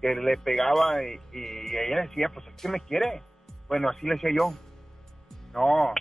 que le pegaba y, y ella decía, pues es que me quiere. Bueno, así le decía yo. No,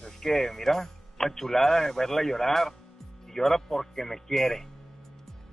es que mira, una chulada verla llorar llora porque me quiere,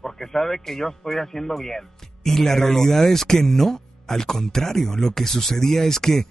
porque sabe que yo estoy haciendo bien. Y la Pero realidad es que no, al contrario, lo que sucedía es que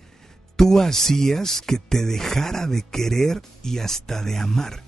tú hacías que te dejara de querer y hasta de amar.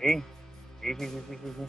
Sí, sí, sí, sí, sí, sí, sí.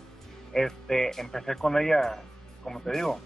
Este, empecé con ella, como te digo,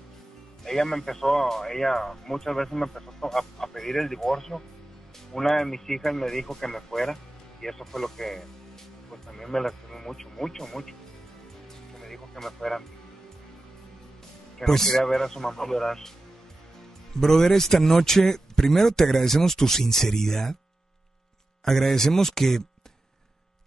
ella me empezó, ella muchas veces me empezó a, a pedir el divorcio. Una de mis hijas me dijo que me fuera y eso fue lo que, pues también me lastimó mucho, mucho, mucho. Que me dijo que me fuera. Que Pues- no quería ver a su mamá llorar. Brother, esta noche, primero te agradecemos tu sinceridad. Agradecemos que,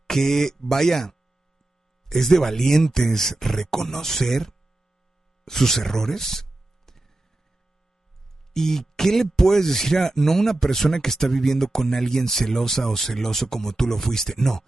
que, vaya, es de valientes reconocer sus errores. ¿Y qué le puedes decir a, no a una persona que está viviendo con alguien celosa o celoso como tú lo fuiste? No.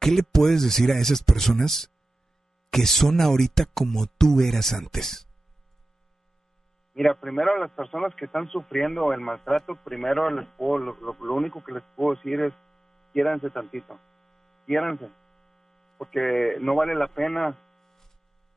¿Qué le puedes decir a esas personas que son ahorita como tú eras antes? Mira, primero a las personas que están sufriendo el maltrato, primero les puedo, lo, lo- lo único que les puedo decir es quiéranse tantito, quiéranse, porque no vale la pena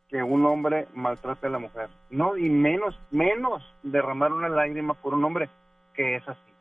que un hombre maltrate a la mujer, no y menos menos derramar una lágrima por un hombre que es así.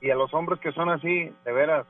Y a los hombres que son así, de veras,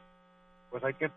pues hay que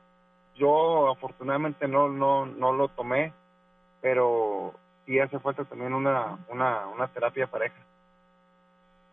yo afortunadamente no no no lo tomé, pero sí hace falta también una, una, una terapia de pareja.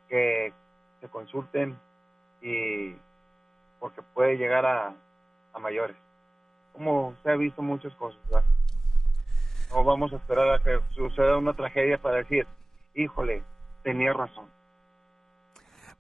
Que se consulten y porque puede llegar a, a mayores. Como se ha visto muchas cosas, ¿verdad? No vamos a esperar a que suceda una tragedia para decir, híjole, tenía razón.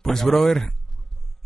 Pues, brother,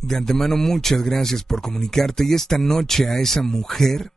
de antemano muchas gracias por comunicarte. Y esta noche a esa mujer,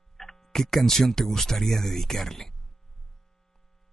¿qué canción te gustaría dedicarle?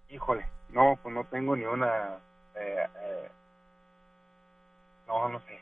Híjole, no, pues no tengo ni una... eh, eh, no, no sé.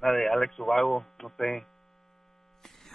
La de Alex Ubago, no sé.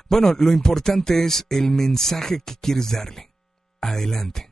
Bueno, lo importante es el mensaje que quieres darle. Adelante.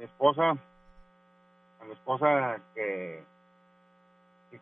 mi esposa, a mi esposa que, que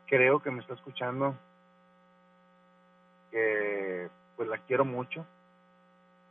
creo que me está escuchando, que pues la quiero mucho,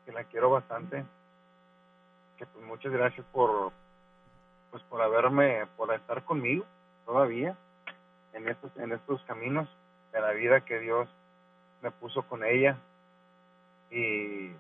que la quiero bastante, que pues muchas gracias por pues por haberme, por estar conmigo todavía en estos, en estos caminos de la vida que Dios me puso con ella y,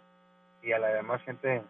y a la demás gente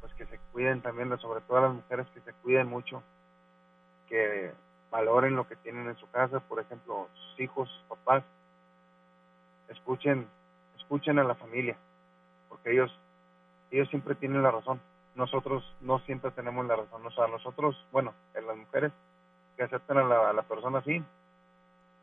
pues que se cuiden también, sobre todo a las mujeres que se cuiden mucho, que valoren lo que tienen en su casa, por ejemplo, sus hijos, sus papás, escuchen, escuchen a la familia, porque ellos, ellos siempre tienen la razón. nosotros no siempre tenemos la razón. O sea, nosotros, bueno, en las mujeres que aceptan a la, a persona así,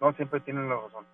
no siempre tienen la razón.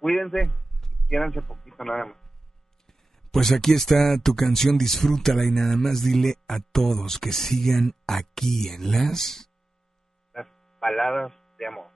Cuídense, quiéranse poquito nada más. Pues aquí está tu canción, disfrútala y nada más dile a todos que sigan aquí en las... Baladas de amor.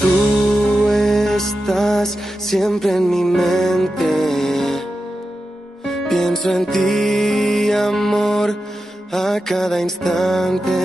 Tú estás siempre en mi mente. Pienso en ti, amor, a cada instante.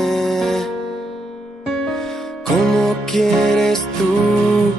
Quieres tú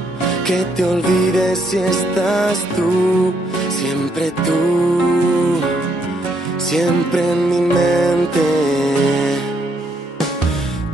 que te olvides si estás tú? Siempre tú, siempre en mi mente.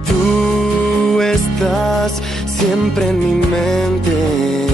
Tú estás siempre en mi mente.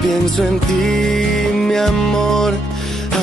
Pienso en ti, mi amor,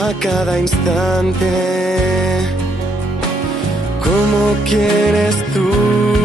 a cada instante. ¿Cómo quieres tú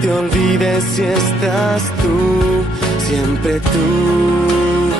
te olvides si estás tú? Siempre tú,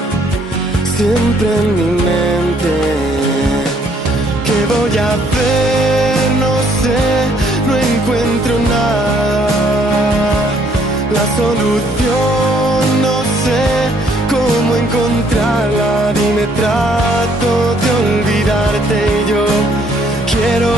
siempre en mi mente. ¿Qué voy a hacer? No sé, no encuentro nada la solución, no sé cómo encontrarla. Dime, trato de olvidarte y yo quiero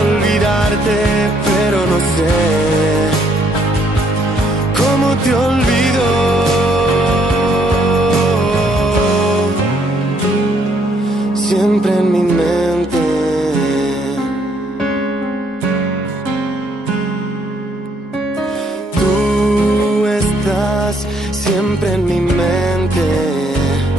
olvidarte, pero no sé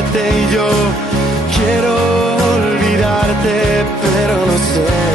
y yo quiero olvidarte, pero no sé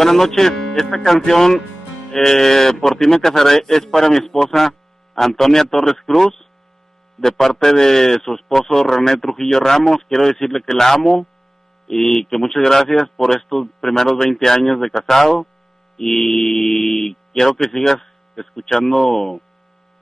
buenas noches. Esta canción, eh, Por ti me casaré, es para mi esposa Antonia Torres Cruz, de parte de su esposo René Trujillo Ramos. Quiero decirle que la amo y que muchas gracias por estos primeros 20 años de casado y quiero que sigas escuchando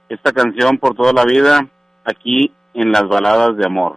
esta canción por toda la vida aquí en las baladas de amor.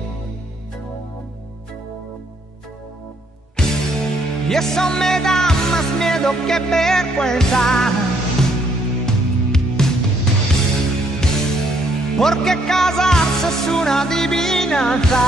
Y eso me da más miedo que vergüenza. Porque casarse es una adivinanza.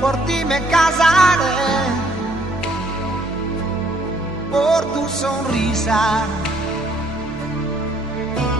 Por ti me casaré. Por tu sonrisa.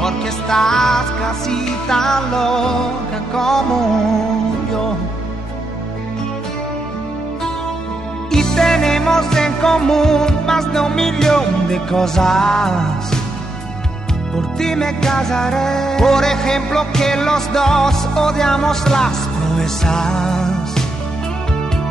porque estás casi tan loca como Y tenemos en común más de un millón de cosas. Por ti me casaré. Por ejemplo, que los dos odiamos las promesas.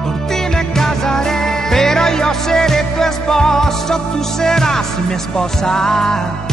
Por ti me casaré. Pero yo seré tu esposo, tú serás mi esposa.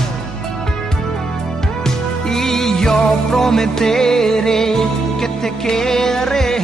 Y yo prometeré que te querré.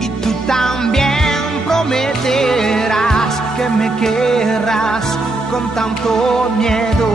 Y tú también prometerás que me querrás con tanto miedo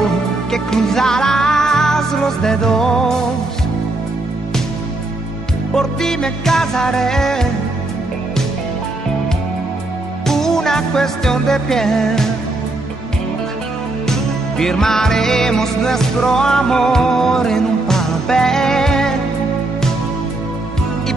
que cruzarás los dedos. Por ti me casaré. Una cuestión de piel. Firmaremos nuestro amor en un papel.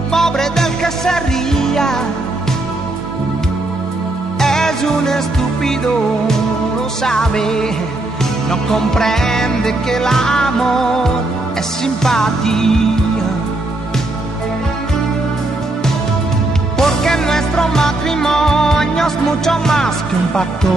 Pobre del que se ría. Es un estúpido, lo sabe no comprende que el amor es simpatía. Porque nuestro matrimonio es mucho más que un pacto.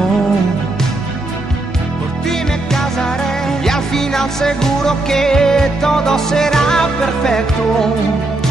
Por ti me casaré y al final seguro que todo será perfecto.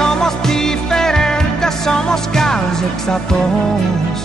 Somos diferentes, somos casi exactos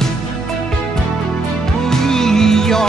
y yo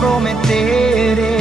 prometeré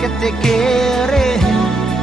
que te querré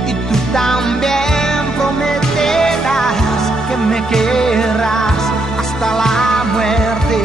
y tú también prometerás que me querrás hasta la muerte.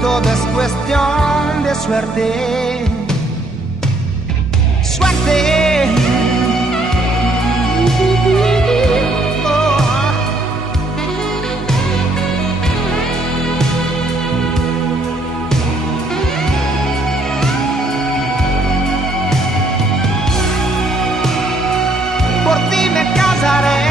Todo es cuestión de suerte. Suerte.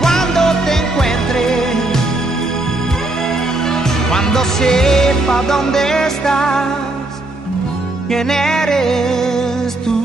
Cuando te encuentre, cuando sepa dónde estás, quién eres tú.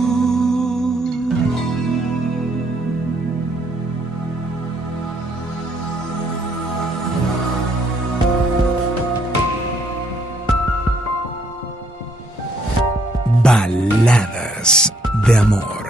Baladas de amor.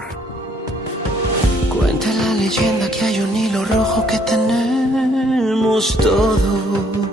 Cuenta la leyenda que hay un hilo rojo que tenemos todos,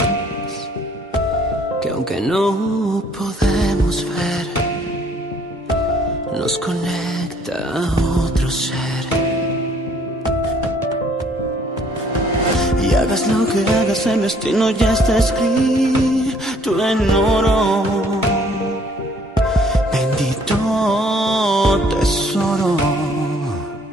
que aunque no podemos ver, nos conecta a otro ser. Y hagas lo que hagas, el destino ya está escrito en oro.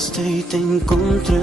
Y te encontré.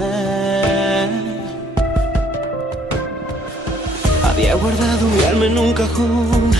Había guardado mi alma en un cajón,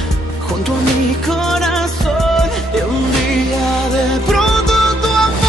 junto a mi corazón, y un día de pronto tu amor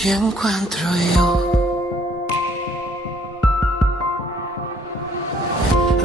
Ti encuentro yo.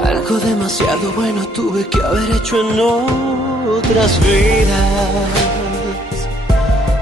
Algo demasiado bueno tuve que haber hecho en otras vidas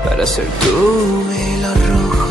para ser tú hilo rojo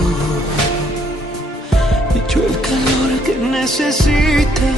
y yo el calor que necesitas.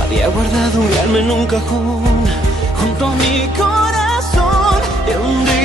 Había guardado mi alma en un cajón junto a mi corazón y un día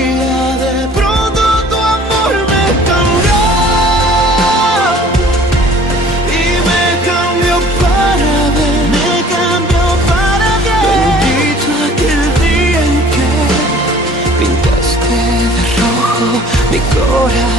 Go.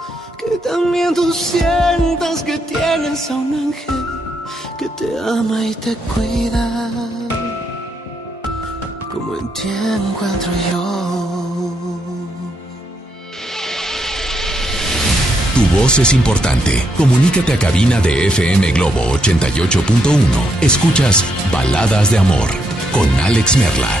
Tu voz es importante. Comunícate a cabina de FM Globo 88.1. Escuchas Baladas de Amor con Alex Merla.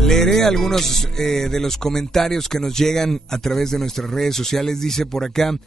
Leeré algunos eh, de los comentarios que nos llegan a través de nuestras redes sociales. Dice por acá,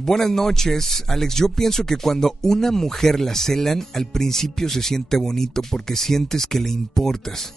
buenas noches, Alex. Yo pienso que cuando una mujer la celan, al principio se siente bonito porque sientes que le importas,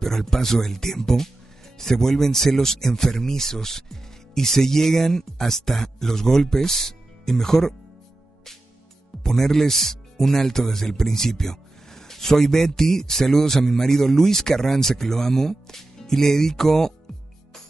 pero al paso del tiempo se vuelven celos enfermizos y se llegan hasta los golpes y mejor ponerles un alto desde el principio. Soy Betty, saludos a mi marido Luis Carranza, que lo amo, y le dedico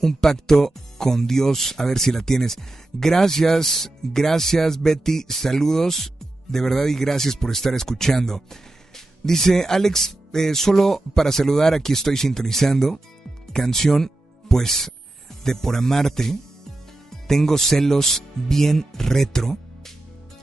un pacto con Dios, a ver si la tienes. Gracias, gracias Betty, saludos, de verdad y gracias por estar escuchando. Dice Alex, eh, solo para saludar, aquí estoy sintonizando, canción, pues, de Por Amarte, tengo celos bien retro,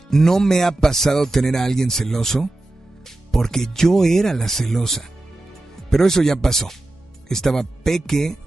no me ha pasado tener a alguien celoso, porque yo era la celosa. Pero eso ya pasó. Estaba peque,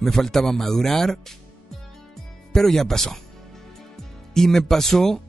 me faltaba madurar, pero ya pasó. Y me pasó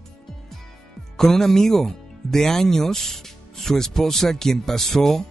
con un amigo de años, su esposa, quien pasó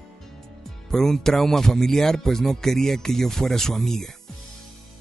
por un trauma familiar, pues no quería que yo fuera su amiga.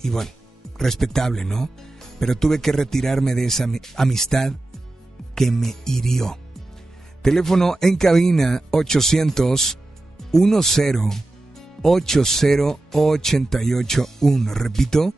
Y bueno, respetable, ¿no? Pero tuve que retirarme de esa ami- amistad que me hirió. Teléfono en cabina 800 10 80 881. Repito,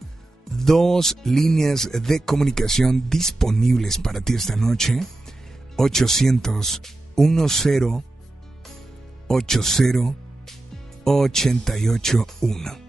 dos líneas de comunicación disponibles para ti esta noche. 800 10 80 881.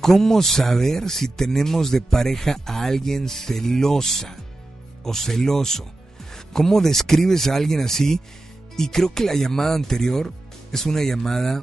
¿Cómo saber si tenemos de pareja a alguien celosa o celoso? ¿Cómo describes a alguien así? Y creo que la llamada anterior es una llamada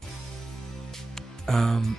am,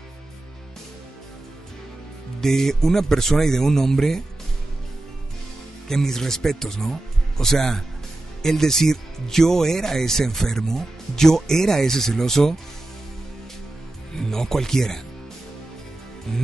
de una persona y de un hombre que mis respetos, ¿no? O sea, el decir yo era ese enfermo, yo era ese celoso, no cualquiera.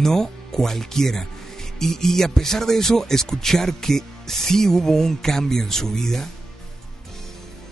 No cualquiera. Y, a pesar de eso, escuchar que sí hubo un cambio en su vida,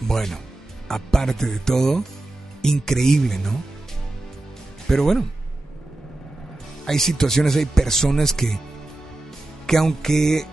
bueno, aparte de todo, increíble, ¿no? Pero bueno, hay situaciones, hay personas que, que aunque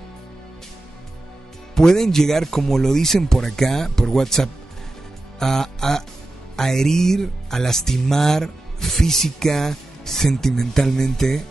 pueden llegar, como lo dicen por acá, por WhatsApp, a, a, a herir, a lastimar física, sentimentalmente,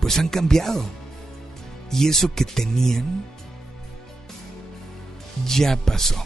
pues han cambiado. Y eso que tenían ya pasó.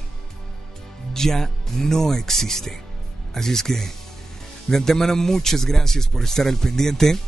Ya no existe. Así es que, de antemano, muchas gracias por estar al pendiente.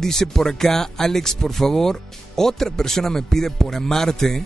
Dice por acá, Alex, por favor, otra persona me pide por amarte.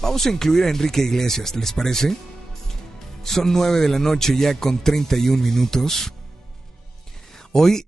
Vamos a incluir a Enrique Iglesias, ¿les parece? Son 9 de la noche ya con 31 minutos. Hoy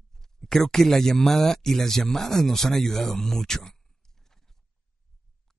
creo que la llamada y las llamadas nos han ayudado mucho.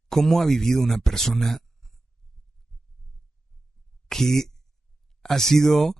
¿Cómo ha vivido una persona que ha sido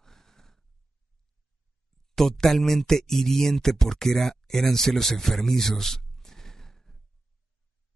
totalmente hiriente porque era, eran celos enfermizos.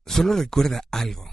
Solo recuerda algo,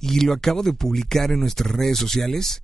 y lo acabo de publicar en nuestras redes sociales,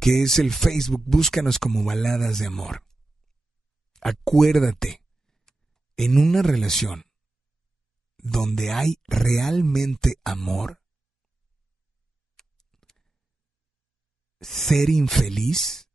que es el Facebook, búscanos como baladas de amor. Acuérdate, en una relación donde hay realmente amor, ser infeliz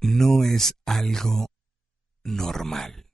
no es algo normal.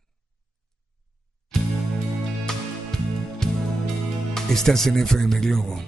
Estás en FM Globo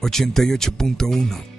88.1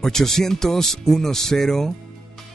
800 10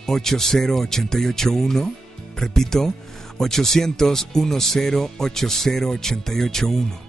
80881 repito 800 10 80881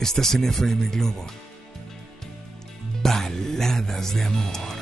Estás en FM Globo Baladas de amor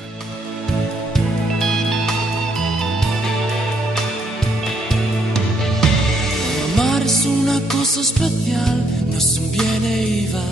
Amar es una cosa especial, no es un viene y va.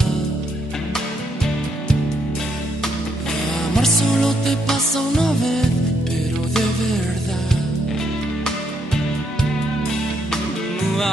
Amar solo te pasa una vez, pero de verdad.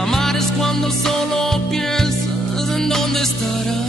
Amar es cuando solo piensas en dónde estará.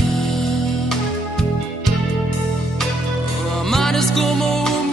Amar es como un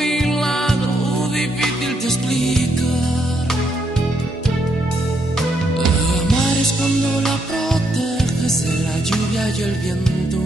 cuando la proteges de la lluvia y el viento.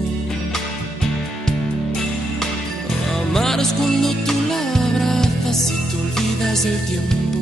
Amar es cuando tú la abrazas y te olvidas del tiempo.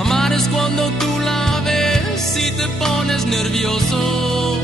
Amar es cuando tú la ves y te pones nervioso.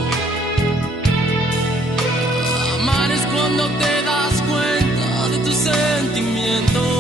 Amar es cuando te das cuenta de tus sentimientos.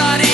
Amarte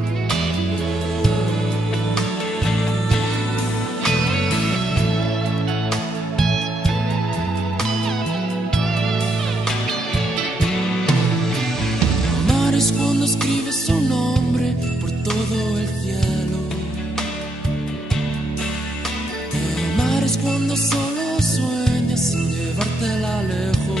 llevártela lejos.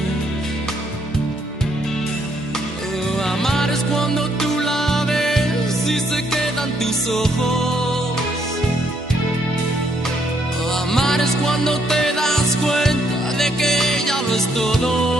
Amar es cuando tú la ves y se quedan tus ojos. Amar es cuando te das cuenta de que ella lo es todo.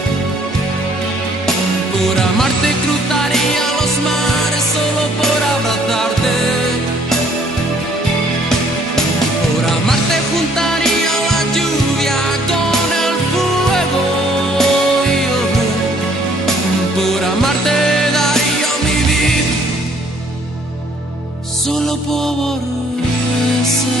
Solo por besarte.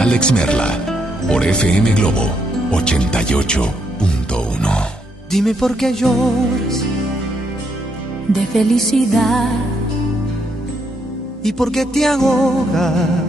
Alex Merla por FM Globo 88.1. Dime por qué lloras de felicidad y por qué te ahogas.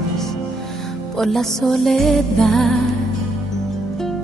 por la soledad.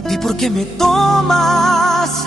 ¿Y por qué me tomas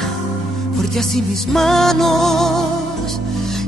fuerte así mis manos?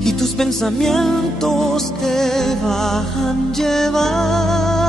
y tus pensamientos te van llevando.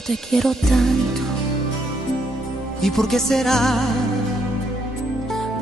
Yo te quiero tanto. ¿Y por qué será?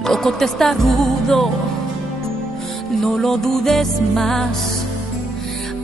Loco te está rudo, no lo dudes más.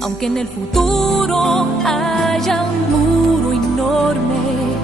Aunque en el futuro haya un muro enorme,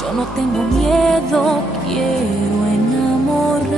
yo no tengo miedo, quiero enamorarme.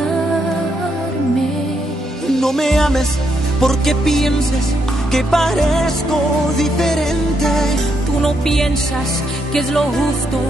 No me ames porque pienses que parezco diferente. Tú no piensas que es lo justo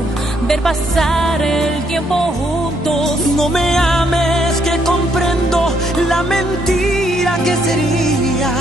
ver pasar el tiempo juntos. No me ames que comprendo la mentira que sería.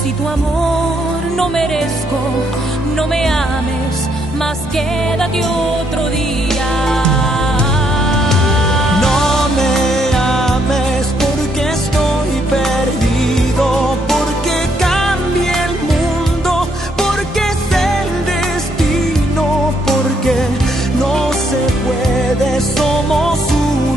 Si tu amor no merezco, no me ames, más quédate otro día.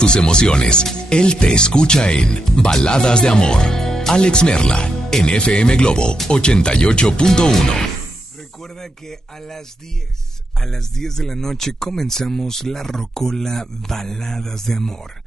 tus emociones. Él te escucha en Baladas de Amor. Alex Merla, en FM Globo 88.1. Recuerda que a las 10, a las 10 de la noche comenzamos la Rocola Baladas de Amor.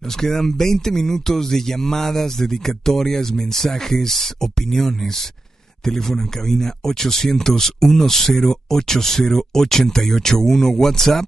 Nos quedan 20 minutos de llamadas, dedicatorias, mensajes, opiniones. Teléfono en cabina 800 1080 881 WhatsApp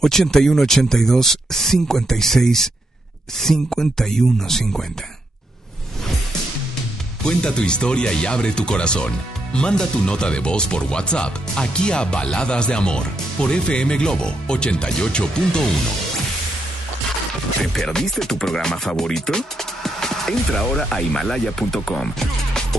8182 56 5150. Cuenta tu historia y abre tu corazón. Manda tu nota de voz por WhatsApp aquí a Baladas de Amor por FM Globo 88.1. ¿Te perdiste tu programa favorito? Entra ahora a himalaya.com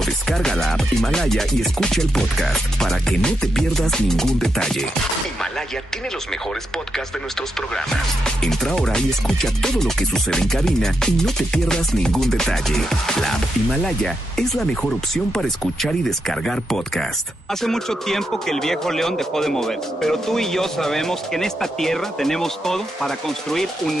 o descarga la app Himalaya y escucha el podcast para que no te pierdas ningún detalle. Himalaya tiene los mejores podcasts de nuestros programas. Entra ahora y escucha todo lo que sucede en cabina y no te pierdas ningún detalle. La app Himalaya es la mejor opción para escuchar y descargar podcast. Hace mucho tiempo que el viejo león dejó de moverse, pero tú y yo sabemos que en esta tierra tenemos todo para construir un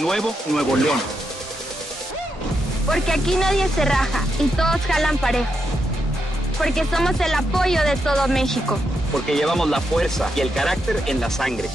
nuevo Nuevo León. Porque aquí nadie se raja y todos jalan parejo. Porque somos el apoyo de todo México. Porque llevamos la fuerza y el carácter en la sangre.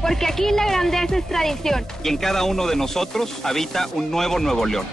Porque aquí la grandeza es tradición. Y en cada uno de nosotros habita un nuevo Nuevo León.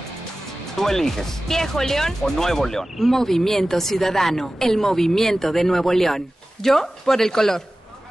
Tú eliges. Viejo León o Nuevo León. Movimiento Ciudadano, el movimiento de Nuevo León. Yo por el color.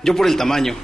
Yo por el tamaño.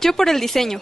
Yo por el diseño.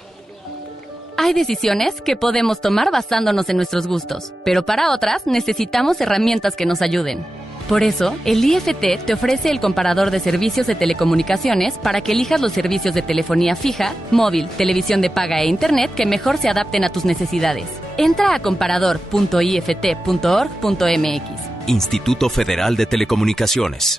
Hay decisiones que podemos tomar basándonos en nuestros gustos, pero para otras necesitamos herramientas que nos ayuden. Por eso, el IFT te ofrece el comparador de servicios de telecomunicaciones para que elijas los servicios de telefonía fija, móvil, televisión de paga e internet que mejor se adapten a tus necesidades. Entra a comparador.ift.org.mx. Instituto Federal de Telecomunicaciones.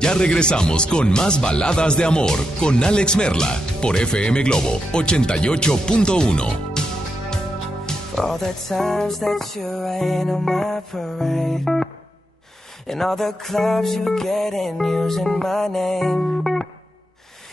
Ya regresamos con más baladas de amor con Alex Merla por FM Globo 88.1. All the times that you rain on my parade And all the clubs you get in using my name.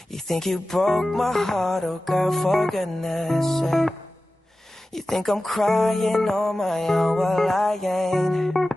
You think you broke my heart, oh girl, for goodness sake. You think I'm crying on my own, well I ain't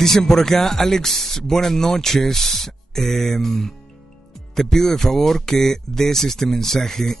Dicen por acá, Alex, buenas noches. Eh, te pido de favor que des este mensaje.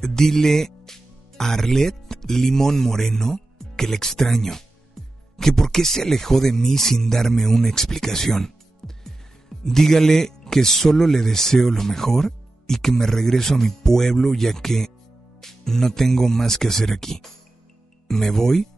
Dile a Arlet Limón Moreno que le extraño. Que por qué se alejó de mí sin darme una explicación. Dígale que solo le deseo lo mejor y que me regreso a mi pueblo ya que no tengo más que hacer aquí. Me voy,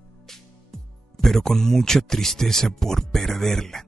pero con mucha tristeza por perderla.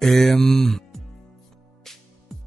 Em,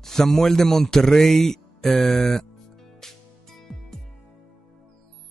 Samuel de Monterrey. eh,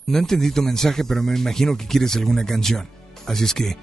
no entendí tu mensaje, pero me imagino que quieres alguna canción. Así es que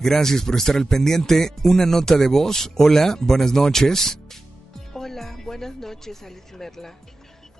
gracias por estar al pendiente. Una nota de voz. Hola, buenas noches. Hola, buenas noches, Alice Merla.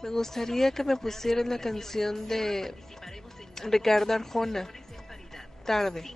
Me gustaría que me pusieran la canción de Ricardo Arjona, Tarde,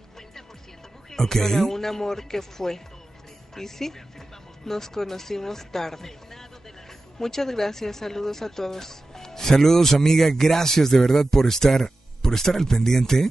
Ok. para un amor que fue. Y sí, nos conocimos tarde. Muchas gracias, saludos a todos. Saludos amiga, gracias de verdad por estar por estar al pendiente.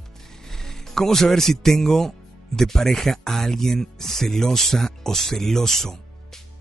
¿Cómo saber si tengo de pareja a alguien celosa o celoso?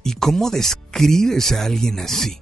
¿Y cómo describes a alguien así?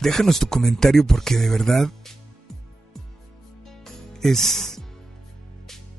Déjanos tu comentario porque de verdad es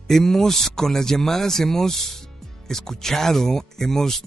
hemos con las llamadas hemos escuchado, hemos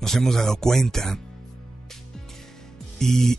nos hemos dado cuenta y,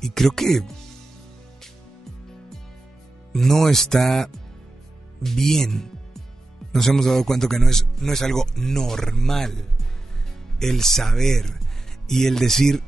y creo que no está bien. Nos hemos dado cuenta que no es, no es algo normal el saber y el decir,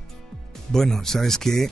bueno, ¿sabes qué?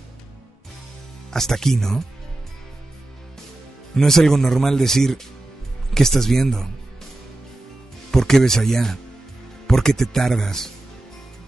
Hasta aquí, ¿no? No es algo normal decir, ¿qué estás viendo? ¿Por qué ves allá? ¿Por qué te tardas?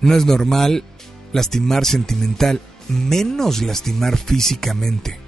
No es normal lastimar sentimental menos lastimar físicamente.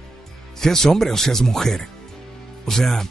Seas hombre o seas mujer. O sea,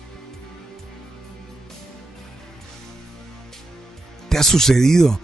te ha sucedido.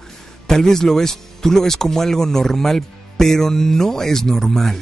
Tal vez lo ves, tú lo ves como algo normal, pero no es normal.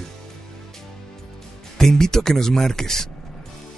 Te invito a que nos marques.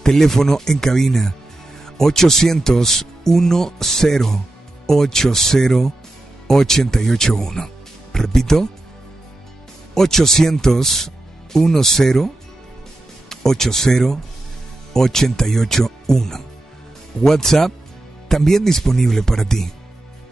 Teléfono en cabina 800 10 80 881. Repito, 800 10 80 881. WhatsApp también disponible para ti.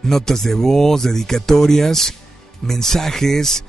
Notas de voz, dedicatorias, mensajes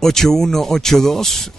8182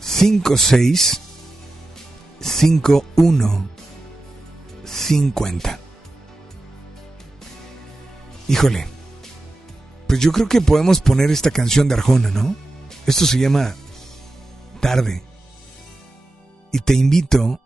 56 51 50. Híjole, pues yo creo que podemos poner esta canción de Arjona, ¿no? Esto se llama Tarde. Y te invito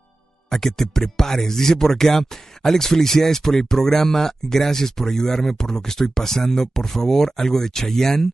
a que te prepares. Dice por acá, Alex, felicidades por el programa, gracias por ayudarme por lo que estoy pasando. Por favor, algo de Chayán.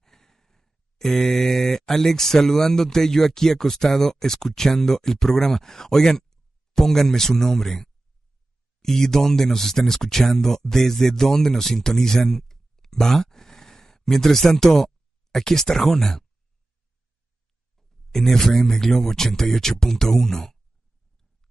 Eh, Alex, saludándote, yo aquí acostado escuchando el programa. Oigan, pónganme su nombre. Y dónde nos están escuchando, desde dónde nos sintonizan, ¿va? Mientras tanto, aquí está Arjona, en FM Globo 88.1,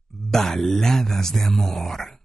Baladas de Amor.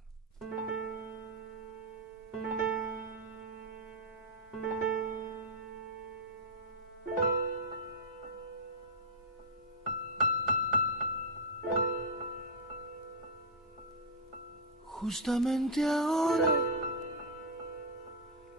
Justamente ahora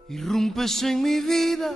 irrumpes en mi vida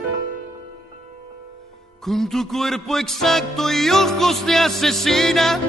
con tu cuerpo exacto y ojos de asesina,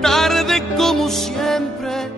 tarde como siempre,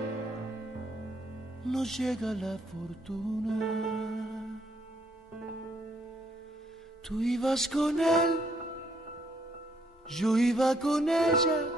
nos llega la fortuna. Tú ibas con él, yo iba con ella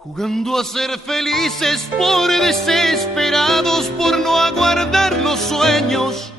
jugando a ser felices por desesperados, por no aguardar los sueños,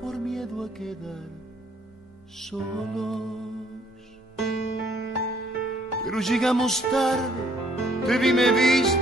por miedo a quedar solos. Pero llegamos tarde, te vi, me viste,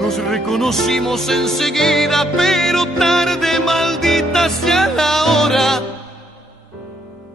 nos reconocimos enseguida, pero tarde, maldita sea la hora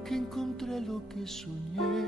que encontré lo que soñé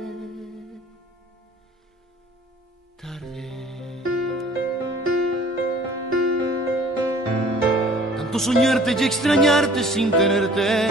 Tanto soñarte y extrañarte sin tenerte,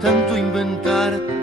tanto inventarte,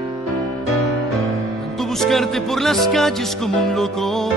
tanto buscarte por las calles como un loco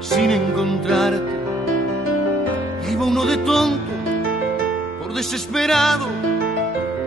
sin encontrarte. Iba uno de tonto, por desesperado,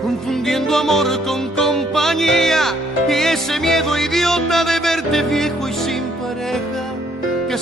confundiendo amor con compañía y ese miedo idiota de verte viejo y sin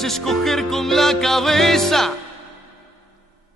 escoger con la cabeza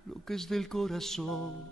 lo que es del corazón.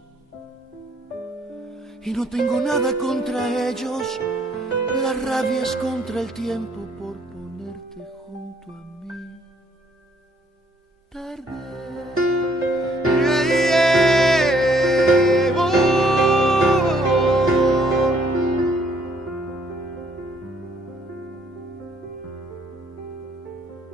Y no tengo nada contra ellos, la rabia es contra el tiempo por ponerte junto a mí. Tarde.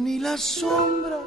Ni la sombra,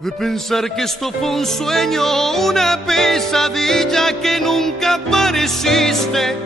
de pensar que esto fue un sueño, una pesadilla que nunca apareciste,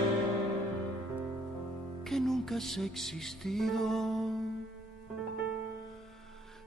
que nunca has existido.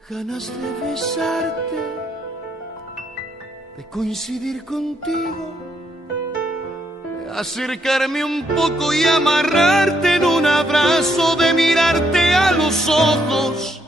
Ganas de besarte, de coincidir contigo acercarme un poco y amarrarte en un abrazo, de mirarte a los ojos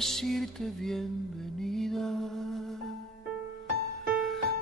decirte bienvenida.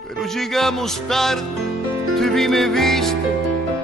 Pero llegamos tarde, te vi, me viste,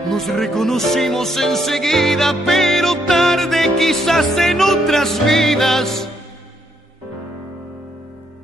nos reconocimos enseguida, pero tarde quizás en otras vidas,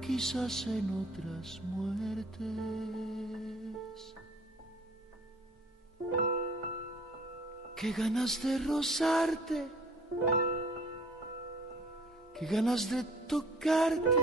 quizás en otras muertes. Qué ganas de rozarte, qué ganas de tocarte,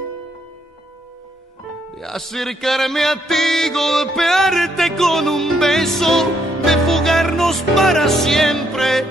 de acercarme a ti, golpearte con un beso, de fugarnos para siempre,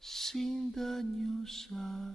sin daños a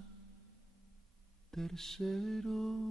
terceros.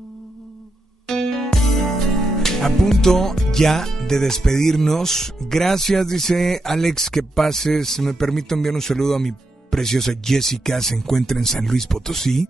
A punto ya de despedirnos. Gracias, dice Alex, que pases. Me permito enviar un saludo a mi preciosa Jessica. Se encuentra en San Luis Potosí.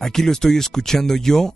Aquí lo estoy escuchando yo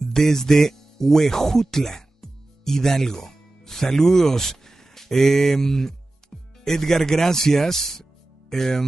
desde Huejutla, Hidalgo. Saludos. Eh, Edgar, gracias. Eh,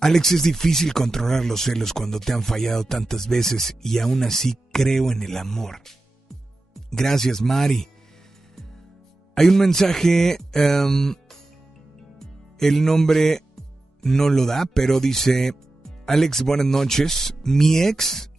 Alex, es difícil controlar los celos cuando te han fallado tantas veces y aún así creo en el amor. Gracias, Mari. Hay un mensaje, um, el nombre no lo da, pero dice, Alex, buenas noches. Mi ex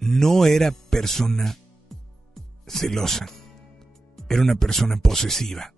no era persona celosa, era una persona posesiva.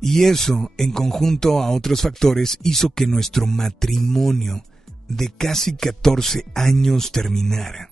Y eso, en conjunto a otros factores, hizo que nuestro matrimonio de casi 14 años terminara.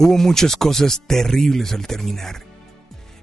Hubo muchas cosas terribles al terminar.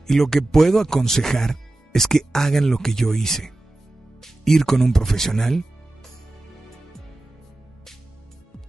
Y lo que puedo aconsejar es que hagan lo que yo hice. Ir con un profesional.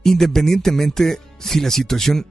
Independientemente si la situación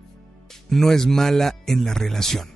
no es mala en la relación.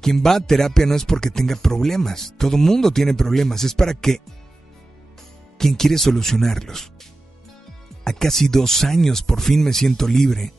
Quien va a terapia no es porque tenga problemas. Todo mundo tiene problemas. Es para que quien quiere solucionarlos. A casi dos años por fin me siento libre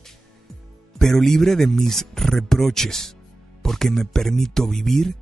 pero libre de mis reproches, porque me permito vivir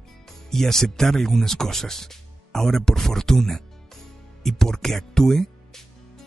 y aceptar algunas cosas. Ahora por fortuna y porque actúe,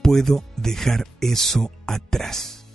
puedo dejar eso atrás.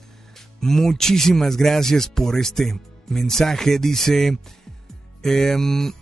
Muchísimas gracias por este mensaje. Dice, em,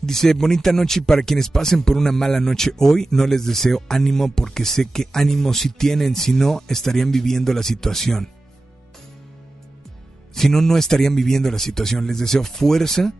dice, bonita noche para quienes pasen por una mala noche hoy. No les deseo ánimo porque sé que ánimo si tienen, si no, estarían viviendo la situación. Si no, no estarían viviendo la situación. Les deseo fuerza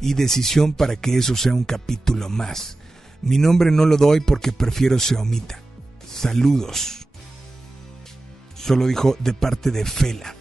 y decisión para que eso sea un capítulo más. Mi nombre no lo doy porque prefiero se omita. Saludos. Solo dijo de parte de Fela.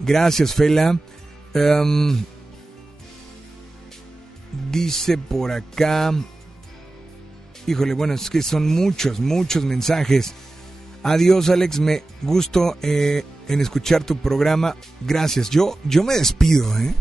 Gracias, Fela. Um, dice por acá. Híjole, bueno, es que son muchos, muchos mensajes. Adiós, Alex. Me gusto eh, en escuchar tu programa. Gracias. Yo, yo me despido, ¿eh?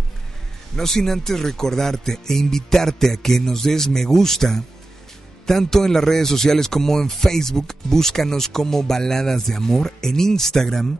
No sin antes recordarte e invitarte a que nos des me gusta, tanto en las redes sociales como en Facebook. Búscanos como Baladas de Amor. En Instagram,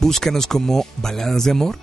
búscanos como Baladas de Amor.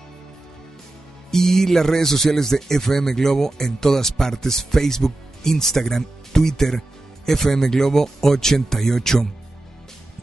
Y las redes sociales de FM Globo en todas partes. Facebook, Instagram, Twitter, FM Globo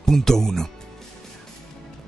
88.1.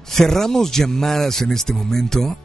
Cerramos llamadas en este momento,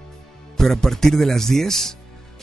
pero a partir de las 10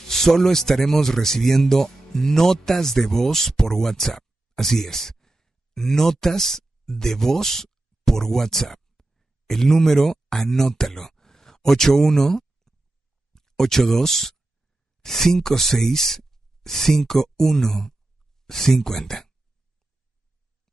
solo estaremos recibiendo notas de voz por WhatsApp. Así es, notas de voz por WhatsApp. El número, anótalo. 81 82 56 51 50.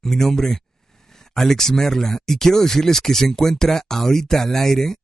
Mi nombre Alex Merla, y quiero decirles que se encuentra ahorita al aire,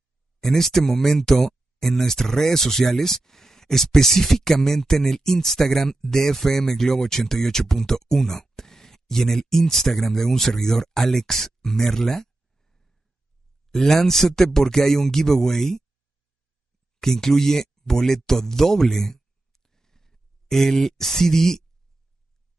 en este momento, en nuestras redes sociales, específicamente en el Instagram de FM Globo 88.1 y en el Instagram de un servidor Alex Merla. Lánzate porque hay un giveaway que incluye boleto doble, el CD,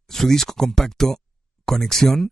su disco compacto Conexión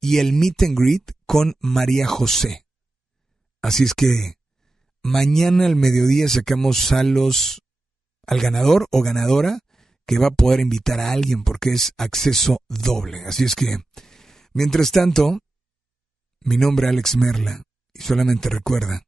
y el meet and greet con María José. Así es que mañana al mediodía sacamos a los, al ganador o ganadora que va a poder invitar a alguien porque es acceso doble. Así es que, mientras tanto, Mi nombre es Alex Merla y solamente recuerda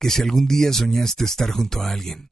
que si algún día soñaste estar junto a alguien,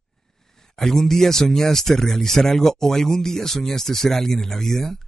algún día soñaste realizar algo o algún día soñaste ser alguien en la vida,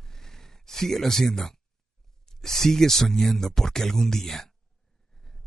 síguelo haciendo. Sigue soñando porque algún día,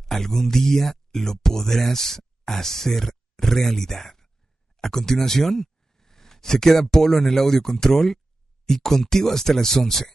algún día lo podrás hacer realidad. A continuación, se queda Polo en el audio control y contigo hasta las 11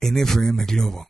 en FM Globo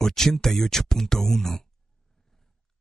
88.1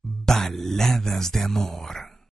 Baladas de Amor.